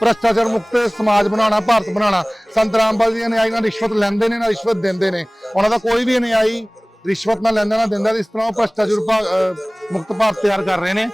ਭ੍ਰਸ਼ਟਾਚਾਰ ਮੁਕਤ ਸਮਾਜ ਬਣਾਉਣਾ, ਭਾਰਤ ਬਣਾਉਣਾ। ਸੰਤ ਰਾਮਪਾਲ ਜੀ ਅਨਿਆਈ ਨਾਲ ਰਿਸ਼ਵਤ ਲੈਂਦੇ ਨੇ, ਨਾ ਰਿਸ਼ਵਤ ਦਿੰਦੇ ਨੇ। ਉਹਨਾਂ ਦਾ ਕੋਈ ਵੀ ਅਨਿਆਈ ਰਿਸ਼ਵਤ ਨਾ ਲੈਂਦਾ, ਨਾ ਦਿੰਦਾ। ਇਸ ਤਰ੍ਹਾਂ ਉਹ ਭ੍ਰਸ਼ਟਾਚਾਰ ਮੁਕਤ ਭਾਰਤ ਤਿਆਰ ਕਰ ਰਹੇ ਨੇ।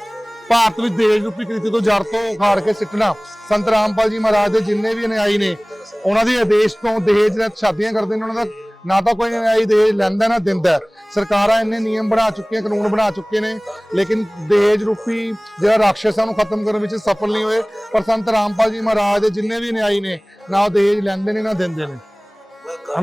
ਭਾਰਤ ਵਿੱਚ ਦੇਸ਼ ਰੂਪੀ ਕ੍ਰਿਤੀ ਤੋਂ ਜੜ ਤੋਂ ਉਖਾੜ ਕੇ ਸਿੱਟਣਾ। ਸੰਤ ਰਾਮਪਾਲ ਜੀ ਮਹਾਰਾਜ ਦੇ ਜਿੰਨੇ ਵੀ ਅਨਿਆਈ ਨੇ, ਉਹਨਾਂ ਦੇ ਆਦੇਸ਼ ਤੋਂ ਦਹੇਜ ਨਾਲ ਸ਼ਾਦੀਆਂ ਕਰਦੇ ਨੇ, ਉਹਨਾਂ ਦਾ ਨਾ ਤਾਂ ਕੋਈ ਅਨਿਆਈ ਦਹੇਜ ਲੈਂਦਾ, ਨਾ ਦਿੰਦਾ। ਸਰਕਾਰਾਂ ਇੰਨੇ ਨਿਯਮ ਬਣਾ ਚੁੱਕੀਆਂ, ਕਾਨੂੰਨ ਬਣਾ ਚੁੱਕੇ ਨੇ, ਲੇਕਿਨ ਦਹੇਜ ਰੂਪੀ ਜਿਹੜਾ ਰਾਖਸ਼ਾਂ ਨੂੰ ਖਤਮ ਕਰਨ ਵਿੱਚ ਸਫਲ ਨਹੀਂ ਹੋਏ, ਪਰ ਸੰਤ ਰਾਮਪਾਲ ਜੀ ਮਹਾਰਾਜ ਦੇ ਜਿੰਨੇ ਵੀ ਅਨਿਆਈ ਨੇ, ਨਾ ਉਹ ਦਹੇਜ ਲੈਂਦੇ ਨੇ, ਨਾ ਦਿੰਦੇ ਨੇ।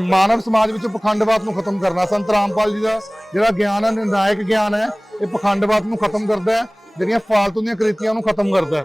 ਮਾਨਵ ਸਮਾਜ ਵਿੱਚ ਪਖੰਡਵਾਦ ਨੂੰ ਖਤਮ ਕਰਨਾ, ਸੰਤ ਰਾਮਪਾਲ ਜੀ ਦਾ ਜਿਹੜਾ ਗਿਆਨ ਹੈ, ਨਿਰਣਾਇਕ ਗਿਆਨ ਹੈ, ਇਹ ਪਖੰਡਵਾਦ ਨੂੰ ਖਤਮ ਕਰਦਾ ਹੈ, ਜਿਹੜੀਆਂ ਫਾਲਤੂ ਦੀਆਂ ਕ੍ਰਿਤੀਆਂ ਨੂੰ ਖਤਮ ਕਰਦਾ ਹੈ।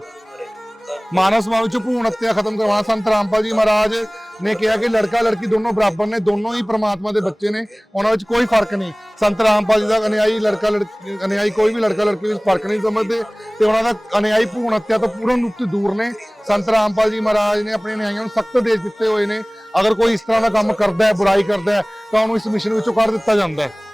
ਮਾਨਵ ਸਮਾਜ ਵਿੱਚ ਭੂਣ ਹੱਤਿਆ ਖਤਮ ਕਰਵਾਉਣਾ। ਸੰਤ ਰਾਮਪਾਲ ਜੀ ਮਹਾਰਾਜ ਨੇ ਕਿਹਾ ਕਿ ਲੜਕਾ ਲੜਕੀ ਦੋਨੋਂ ਬਰਾਬਰ ਨੇ, ਦੋਨੋਂ ਹੀ ਪ੍ਰਮਾਤਮਾ ਦੇ ਬੱਚੇ ਨੇ, ਉਹਨਾਂ ਵਿੱਚ ਕੋਈ ਫ਼ਰਕ ਨਹੀਂ। ਸੰਤ ਰਾਮਪਾਲ ਜੀ ਦਾ ਅਨਿਆਈ ਲੜਕਾ ਲੜਕੀ ਅਨਿਆਈ ਕੋਈ ਵੀ ਲੜਕਾ ਲੜਕੀ ਵਿੱਚ ਫ਼ਰਕ ਨਹੀਂ ਸਮਝਦੇ ਤੇ ਉਹਨਾਂ ਦਾ ਅਨਿਆਈ ਭੂਣ ਹੱਤਿਆ ਤੋਂ ਪੂਰਨ ਰੂਪ ਤੋਂ ਦੂਰ ਨੇ। ਸੰਤ ਰਾਮਪਾਲ ਜੀ ਮਹਾਰਾਜ ਨੇ ਆਪਣੇ ਅਨਿਆਈਆਂ ਨੂੰ ਸਖਤ ਦੇਸ਼ ਦਿੱਤੇ ਹੋਏ ਨੇ। ਅਗਰ ਕੋਈ ਇਸ ਤਰ੍ਹਾਂ ਦਾ ਕੰਮ ਕਰਦਾ ਹੈ, ਬੁਰਾਈ ਕਰਦਾ ਹੈ, ਤਾਂ ਉਹਨੂੰ ਇਸ ਮਿਸ਼ਨ ਵਿੱਚੋਂ ਕੱਢ ਦਿੱਤਾ ਜਾਂਦਾ ਹੈ।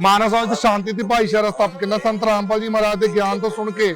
ਮਾਨਵ ਵਿੱਚ ਸ਼ਾਂਤੀ ਤੇ ਭਾਈਚਾਰਾ ਸਥਾਪਿਤ ਕਰਨਾ ਸੰਤ ਰਾਮਪਾਲ ਜੀ ਮਹਾਰਾਜ ਦੇ ਗਿਆਨ ਤੋਂ ਸੁਣ ਕੇ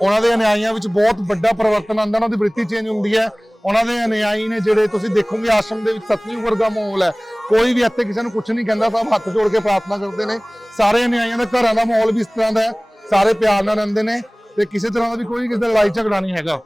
ਉਹਨਾਂ ਦੇ ਅਨਿਆਈਆਂ ਵਿੱਚ ਬਹੁਤ ਵੱਡਾ ਪਰਿਵਰਤਨ ਆਉਂਦਾ, ਉਹਨਾਂ ਦੀ ਬ੍ਰਿਤੀ ਚੇਂਜ ਹੁੰਦੀ ਹੈ। ਉਹਨਾਂ ਦੇ ਅਨਿਆਈ ਨੇ ਜਿਹੜੇ ਤੁਸੀਂ ਦੇਖੋਗੇ, ਆਸ਼ਰਮ ਦੇ ਵਿੱਚ ਸਤਿਯੁਗ ਵਰਗਾ ਮਾਹੌਲ ਹੈ। ਕੋਈ ਵੀ ਇੱਥੇ ਕਿਸੇ ਨੂੰ ਕੁਝ ਨਹੀਂ ਕਹਿੰਦਾ, ਸਭ ਹੱਥ ਜੋੜ ਕੇ ਪ੍ਰਾਰਥਨਾ ਕਰਦੇ ਨੇ। ਸਾਰੇ ਅਨਿਆਈਆਂ ਦਾ ਘਰਾਂ ਦਾ ਮਾਹੌਲ ਵੀ ਇਸ ਤਰ੍ਹਾਂ ਦਾ ਹੈ। ਸਾਰੇ ਪਿਆਰ ਨਾਲ ਰਹਿੰਦੇ ਨੇ ਤੇ ਕਿਸੇ ਤਰ੍ਹਾਂ ਦਾ ਵੀ ਕੋਈ ਕਿਸੇ ਦਾ ਲੜਾਈ ਝਗੜਾ ਨਹੀਂ ਹੈਗਾ।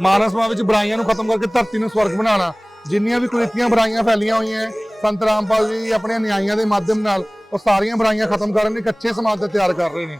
ਮਾਨਵ ਸਮਾਜ ਵਿੱਚ ਬੁਰਾਈਆਂ ਨੂੰ ਖਤਮ ਕਰਕੇ ਧਰਤੀ ਨੂੰ ਸਵਰਗ ਬਣਾਉਣਾ। ਜਿੰਨੀਆਂ ਵੀ ਕੁਰੀਤੀਆਂ ਬੁਰਾਈਆਂ ਫੈਲੀਆਂ ਹੋਈਆਂ ਸੰਤ ਰਾਮਪਾਲ ਜੀ ਆਪਣੇ ਅਨਿਆਈਆਂ ਦੇ ਮਾਧਿਅਮ ਨਾਲ ਉਹ ਸਾਰੀਆਂ ਬੁਰਾਈਆਂ ਖਤਮ ਕਰਨ ਲਈ ਕੱਚੇ ਸਮਾਜ ਦਾ ਤਿਆਰ ਕਰ ਰਹੇ ਨੇ।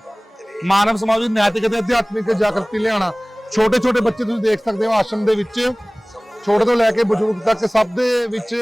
ਮਾਨਵ ਸਮਾਜ ਵਿੱਚ ਨੈਤਿਕ ਅਤੇ ਅਧਿਆਤਮਿਕ ਜਾਗਰਤੀ ਲਿਆਉਣਾ। ਛੋਟੇ ਛੋਟੇ ਬੱਚੇ ਤੁਸੀਂ ਦੇਖ ਸਕਦੇ ਹੋ ਆਸ਼ਰਮ ਦੇ ਵਿੱਚ। ਛੋਟੇ ਤੋਂ ਲੈ ਕੇ ਬਜ਼ੁਰਗ ਤੱਕ ਸਭ ਦੇ ਵਿੱਚ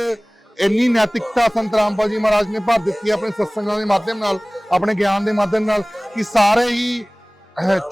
ਇੰਨੀ ਨੈਤਿਕਤਾ ਸੰਤ ਰਾਮਪਾਲ ਜੀ ਮਹਾਰਾਜ ਨੇ ਭਰ ਦਿੱਤੀ ਆਪਣੇ ਸਤਸੰਗਾਂ ਦੇ ਮਾਧਿਅਮ ਨਾਲ, ਆਪਣੇ ਗਿਆਨ ਦੇ ਮਾਧਿਅਮ ਨਾਲ ਕਿ ਸਾਰੇ ਹੀ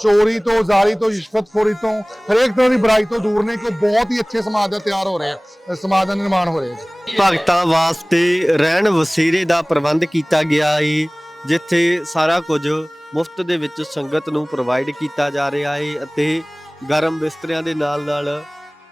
ਚੋਰੀ ਤੋਂ, ਜ਼ਾਰੀ ਤੋਂ, ਰਿਸ਼ਵਤਖੋਰੀ ਤੋਂ, ਹਰੇਕ ਤਰ੍ਹਾਂ ਦੀ ਬੁਰਾਈ ਤੋਂ ਦੂਰ ਨੇ ਕਿ ਬਹੁਤ ਹੀ ਅੱਛੇ ਸਮਾਜ ਦਾ ਤਿਆਰ ਹੋ ਰਿਹਾ ਹੈ। ਸਮਾਜ ਦਾ ਨਿਰਮਾਣ ਹੋ ਰਿਹਾ ਹੈ। ਭਗਤਾਂ ਵਾਸਤੇ ਰਹਿਣ ਵਸੇਰੇ ਦਾ ਪ੍ਰਬੰਧ ਕੀਤਾ ਗਿਆ ਏ ਜਿੱਥੇ ਸਾਰਾ ਕੁਝ ਮੁਫਤ ਦੇ ਵਿੱਚ ਸੰਗਤ ਨੂੰ ਪ੍ਰੋਵਾਈਡ ਕੀਤਾ ਜਾ ਰਿਹਾ ਹੈ ਅਤੇ ਗਰਮ ਬਿਸਤਰਿਆਂ ਦੇ ਨਾਲ ਨਾਲ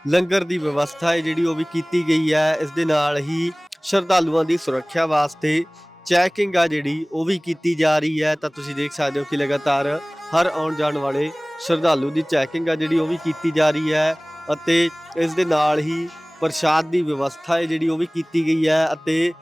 ਲੰਗਰ ਦੀ ਵਿਵਸਥਾ ਹੈ ਜਿਹੜੀ ਉਹ ਵੀ ਕੀਤੀ ਗਈ ਹੈ। ਇਸ ਦੇ ਨਾਲ ਹੀ ਸ਼ਰਧਾਲੂਆਂ ਦੀ ਸੁਰੱਖਿਆ ਵਾਸਤੇ ਚੈਕਿੰਗ ਆ ਜਿਹੜੀ ਉਹ ਵੀ ਕੀਤੀ ਜਾ ਰਹੀ ਹੈ। ਤਾਂ ਤੁਸੀਂ ਦੇਖ ਸਕਦੇ ਹੋ ਕਿ ਲਗਾਤਾਰ ਹਰ ਆਉਣ ਜਾਣ ਵਾਲੇ ਸ਼ਰਧਾਲੂ ਦੀ ਚੈਕਿੰਗ ਆ ਜਿਹੜੀ ਉਹ ਵੀ ਕੀਤੀ ਜਾ ਰਹੀ ਹੈ ਅਤੇ ਇਸ ਦੇ ਨਾਲ ਹੀ ਪ੍ਰਸ਼ਾਦ ਦੀ ਵਿਵਸਥਾ ਹੈ ਜਿਹੜੀ ਉਹ ਵੀ ਕੀਤੀ ਗਈ ਹੈ ਅਤੇ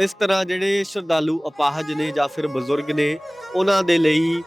ਇਸ ਤਰ੍ਹਾਂ ਜਿਹੜੇ ਸ਼ਰਧਾਲੂ ਅਪਾਹਜ ਨੇ ਜਾਂ ਫਿਰ ਬਜ਼ੁਰਗ ਨੇ, ਉਹਨਾਂ ਦੇ ਲਈ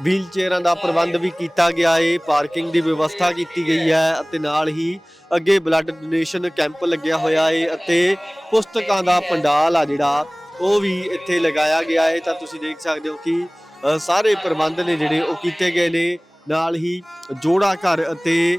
ਵੀਲ ਚੇਅਰਾਂ ਦਾ ਪ੍ਰਬੰਧ ਵੀ ਕੀਤਾ ਗਿਆ ਹੈ ਪਾਰਕਿੰਗ ਦੀ ਵਿਵਸਥਾ ਕੀਤੀ ਗਈ ਹੈ ਅਤੇ ਨਾਲ ਹੀ ਅੱਗੇ ਬਲੱਡ ਡੋਨੇਸ਼ਨ ਕੈਂਪ ਲੱਗਿਆ ਹੋਇਆ ਹੈ ਅਤੇ ਪੁਸਤਕਾਂ ਦਾ ਪੰਡਾਲ ਆ ਜਿਹੜਾ, ਉਹ ਵੀ ਇੱਥੇ ਲਗਾਇਆ ਗਿਆ ਹੈ ਤਾਂ ਤੁਸੀਂ ਦੇਖ ਸਕਦੇ ਹੋ ਕਿ ਸਾਰੇ ਪ੍ਰਬੰਧ ਨੇ ਜਿਹੜੇ ਉਹ ਕੀਤੇ ਗਏ ਨੇ। ਨਾਲ ਹੀ ਜੋੜਾ ਘਰ ਅਤੇ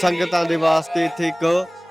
ਸੰਗਤਾਂ ਦੇ ਵਾਸਤੇ ਇੱਥੇ ਇੱਕ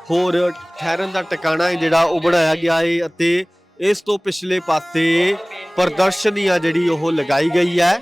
ਹੋਰ ਠਹਿਰਨ ਦਾ ਟਿਕਾਣਾ ਹੈ ਜਿਹੜਾ ਉਹ ਬਣਾਇਆ ਗਿਆ ਹੈ ਅਤੇ ਇਸ ਤੋਂ ਪਿਛਲੇ ਪਾਸੇ ਪ੍ਰਦਰਸ਼ਨੀ ਆ ਜਿਹੜੀ ਉਹ ਲਗਾਈ ਗਈ ਹੈ।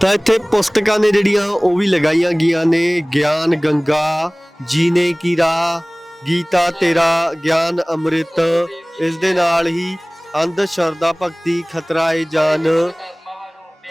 ਤਾਂ ਇੱਥੇ ਪੁਸਤਕਾਂ ਨੇ ਜਿਹੜੀਆਂ ਉਹ ਵੀ ਲਗਾਈਆਂ ਗਈਆਂ ਨੇ। ਗਿਆਨ ਗੰਗਾ, ਜੀਨੇ ਕੀ ਰਾਹ, ਗੀਤਾ ਤੇਰਾ ਗਿਆਨ ਅੰਮ੍ਰਿਤ, ਇਸ ਦੇ ਨਾਲ ਹੀ ਅੰਧ ਸ਼ਰਧਾ ਭਗਤੀ ਖਤਰਾ ਏ ਜਾਨ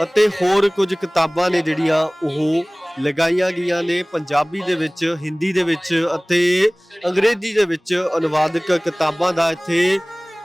ਅਤੇ ਹੋਰ ਕੁਝ ਕਿਤਾਬਾਂ ਨੇ ਜਿਹੜੀਆਂ ਉਹ ਲਗਾਈਆਂ ਗਈਆਂ ਨੇ। ਪੰਜਾਬੀ ਦੇ ਵਿੱਚ, ਹਿੰਦੀ ਦੇ ਵਿੱਚ ਅਤੇ ਅੰਗਰੇਜ਼ੀ ਦੇ ਵਿੱਚ ਅਨੁਵਾਦਕ ਕਿਤਾਬਾਂ ਦਾ ਇੱਥੇ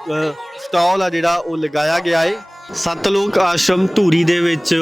ਸਟਾਲ ਆ ਜਿਹੜਾ ਉਹ ਲਗਾਇਆ ਗਿਆ ਹੈ ਸਤਲੋਕ ਆਸ਼ਰਮ ਧੂਰੀ ਦੇ ਵਿੱਚ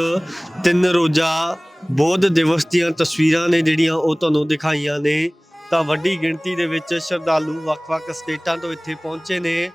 ਤਿੰਨ ਰੋਜ਼ਾ ਬੋਧ ਦਿਵਸ ਦੀਆਂ ਤਸਵੀਰਾਂ ਨੇ ਜਿਹੜੀਆਂ ਉਹ ਤੁਹਾਨੂੰ ਦਿਖਾਈਆਂ ਨੇ। ਤਾਂ ਵੱਡੀ ਗਿਣਤੀ ਦੇ ਵਿੱਚ ਸ਼ਰਧਾਲੂ ਵੱਖ-ਵੱਖ ਸਟੇਟਾਂ ਤੋਂ ਇੱਥੇ ਪਹੁੰਚੇ ਨੇ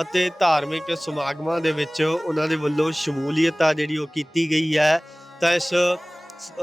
ਅਤੇ ਧਾਰਮਿਕ ਸਮਾਗਮਾਂ ਦੇ ਵਿੱਚ ਉਹਨਾਂ ਦੇ ਵੱਲੋਂ ਸ਼ਮੂਲੀਅਤ ਆ ਜਿਹੜੀ ਉਹ ਕੀਤੀ ਗਈ ਹੈ। ਤਾਂ ਇਸ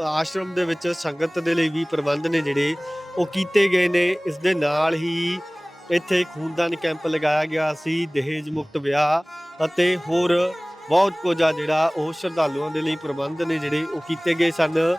ਆਸ਼ਰਮ ਦੇ ਵਿੱਚ ਸੰਗਤ ਦੇ ਲਈ ਵੀ ਪ੍ਰਬੰਧ ਨੇ ਜਿਹੜੇ ਉਹ ਕੀਤੇ ਗਏ ਨੇ। ਇਸ ਦੇ ਨਾਲ ਹੀ ਇੱਥੇ ਖੂਨਦਾਨ ਕੈਂਪ ਲਗਾਇਆ ਗਿਆ ਸੀ, ਦਹੇਜ ਮੁਕਤ ਵਿਆਹ ਅਤੇ ਹੋਰ ਬਹੁਤ ਕੁਝ ਆ ਜਿਹੜਾ ਉਹ ਸ਼ਰਧਾਲੂਆਂ ਦੇ ਲਈ ਪ੍ਰਬੰਧ ਨੇ ਜਿਹੜੇ ਉਹ ਕੀਤੇ ਗਏ ਸਨ।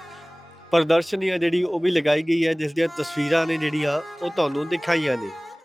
ਪ੍ਰਦਰਸ਼ਨੀ ਆ ਜਿਹੜੀ ਉਹ ਵੀ ਲਗਾਈ ਗਈ ਹੈ, ਜਿਸ ਦੀਆਂ ਤਸਵੀਰਾਂ ਨੇ ਜਿਹੜੀਆਂ ਉਹ ਤੁਹਾਨੂੰ ਦਿਖਾਈਆਂ ਨੇ।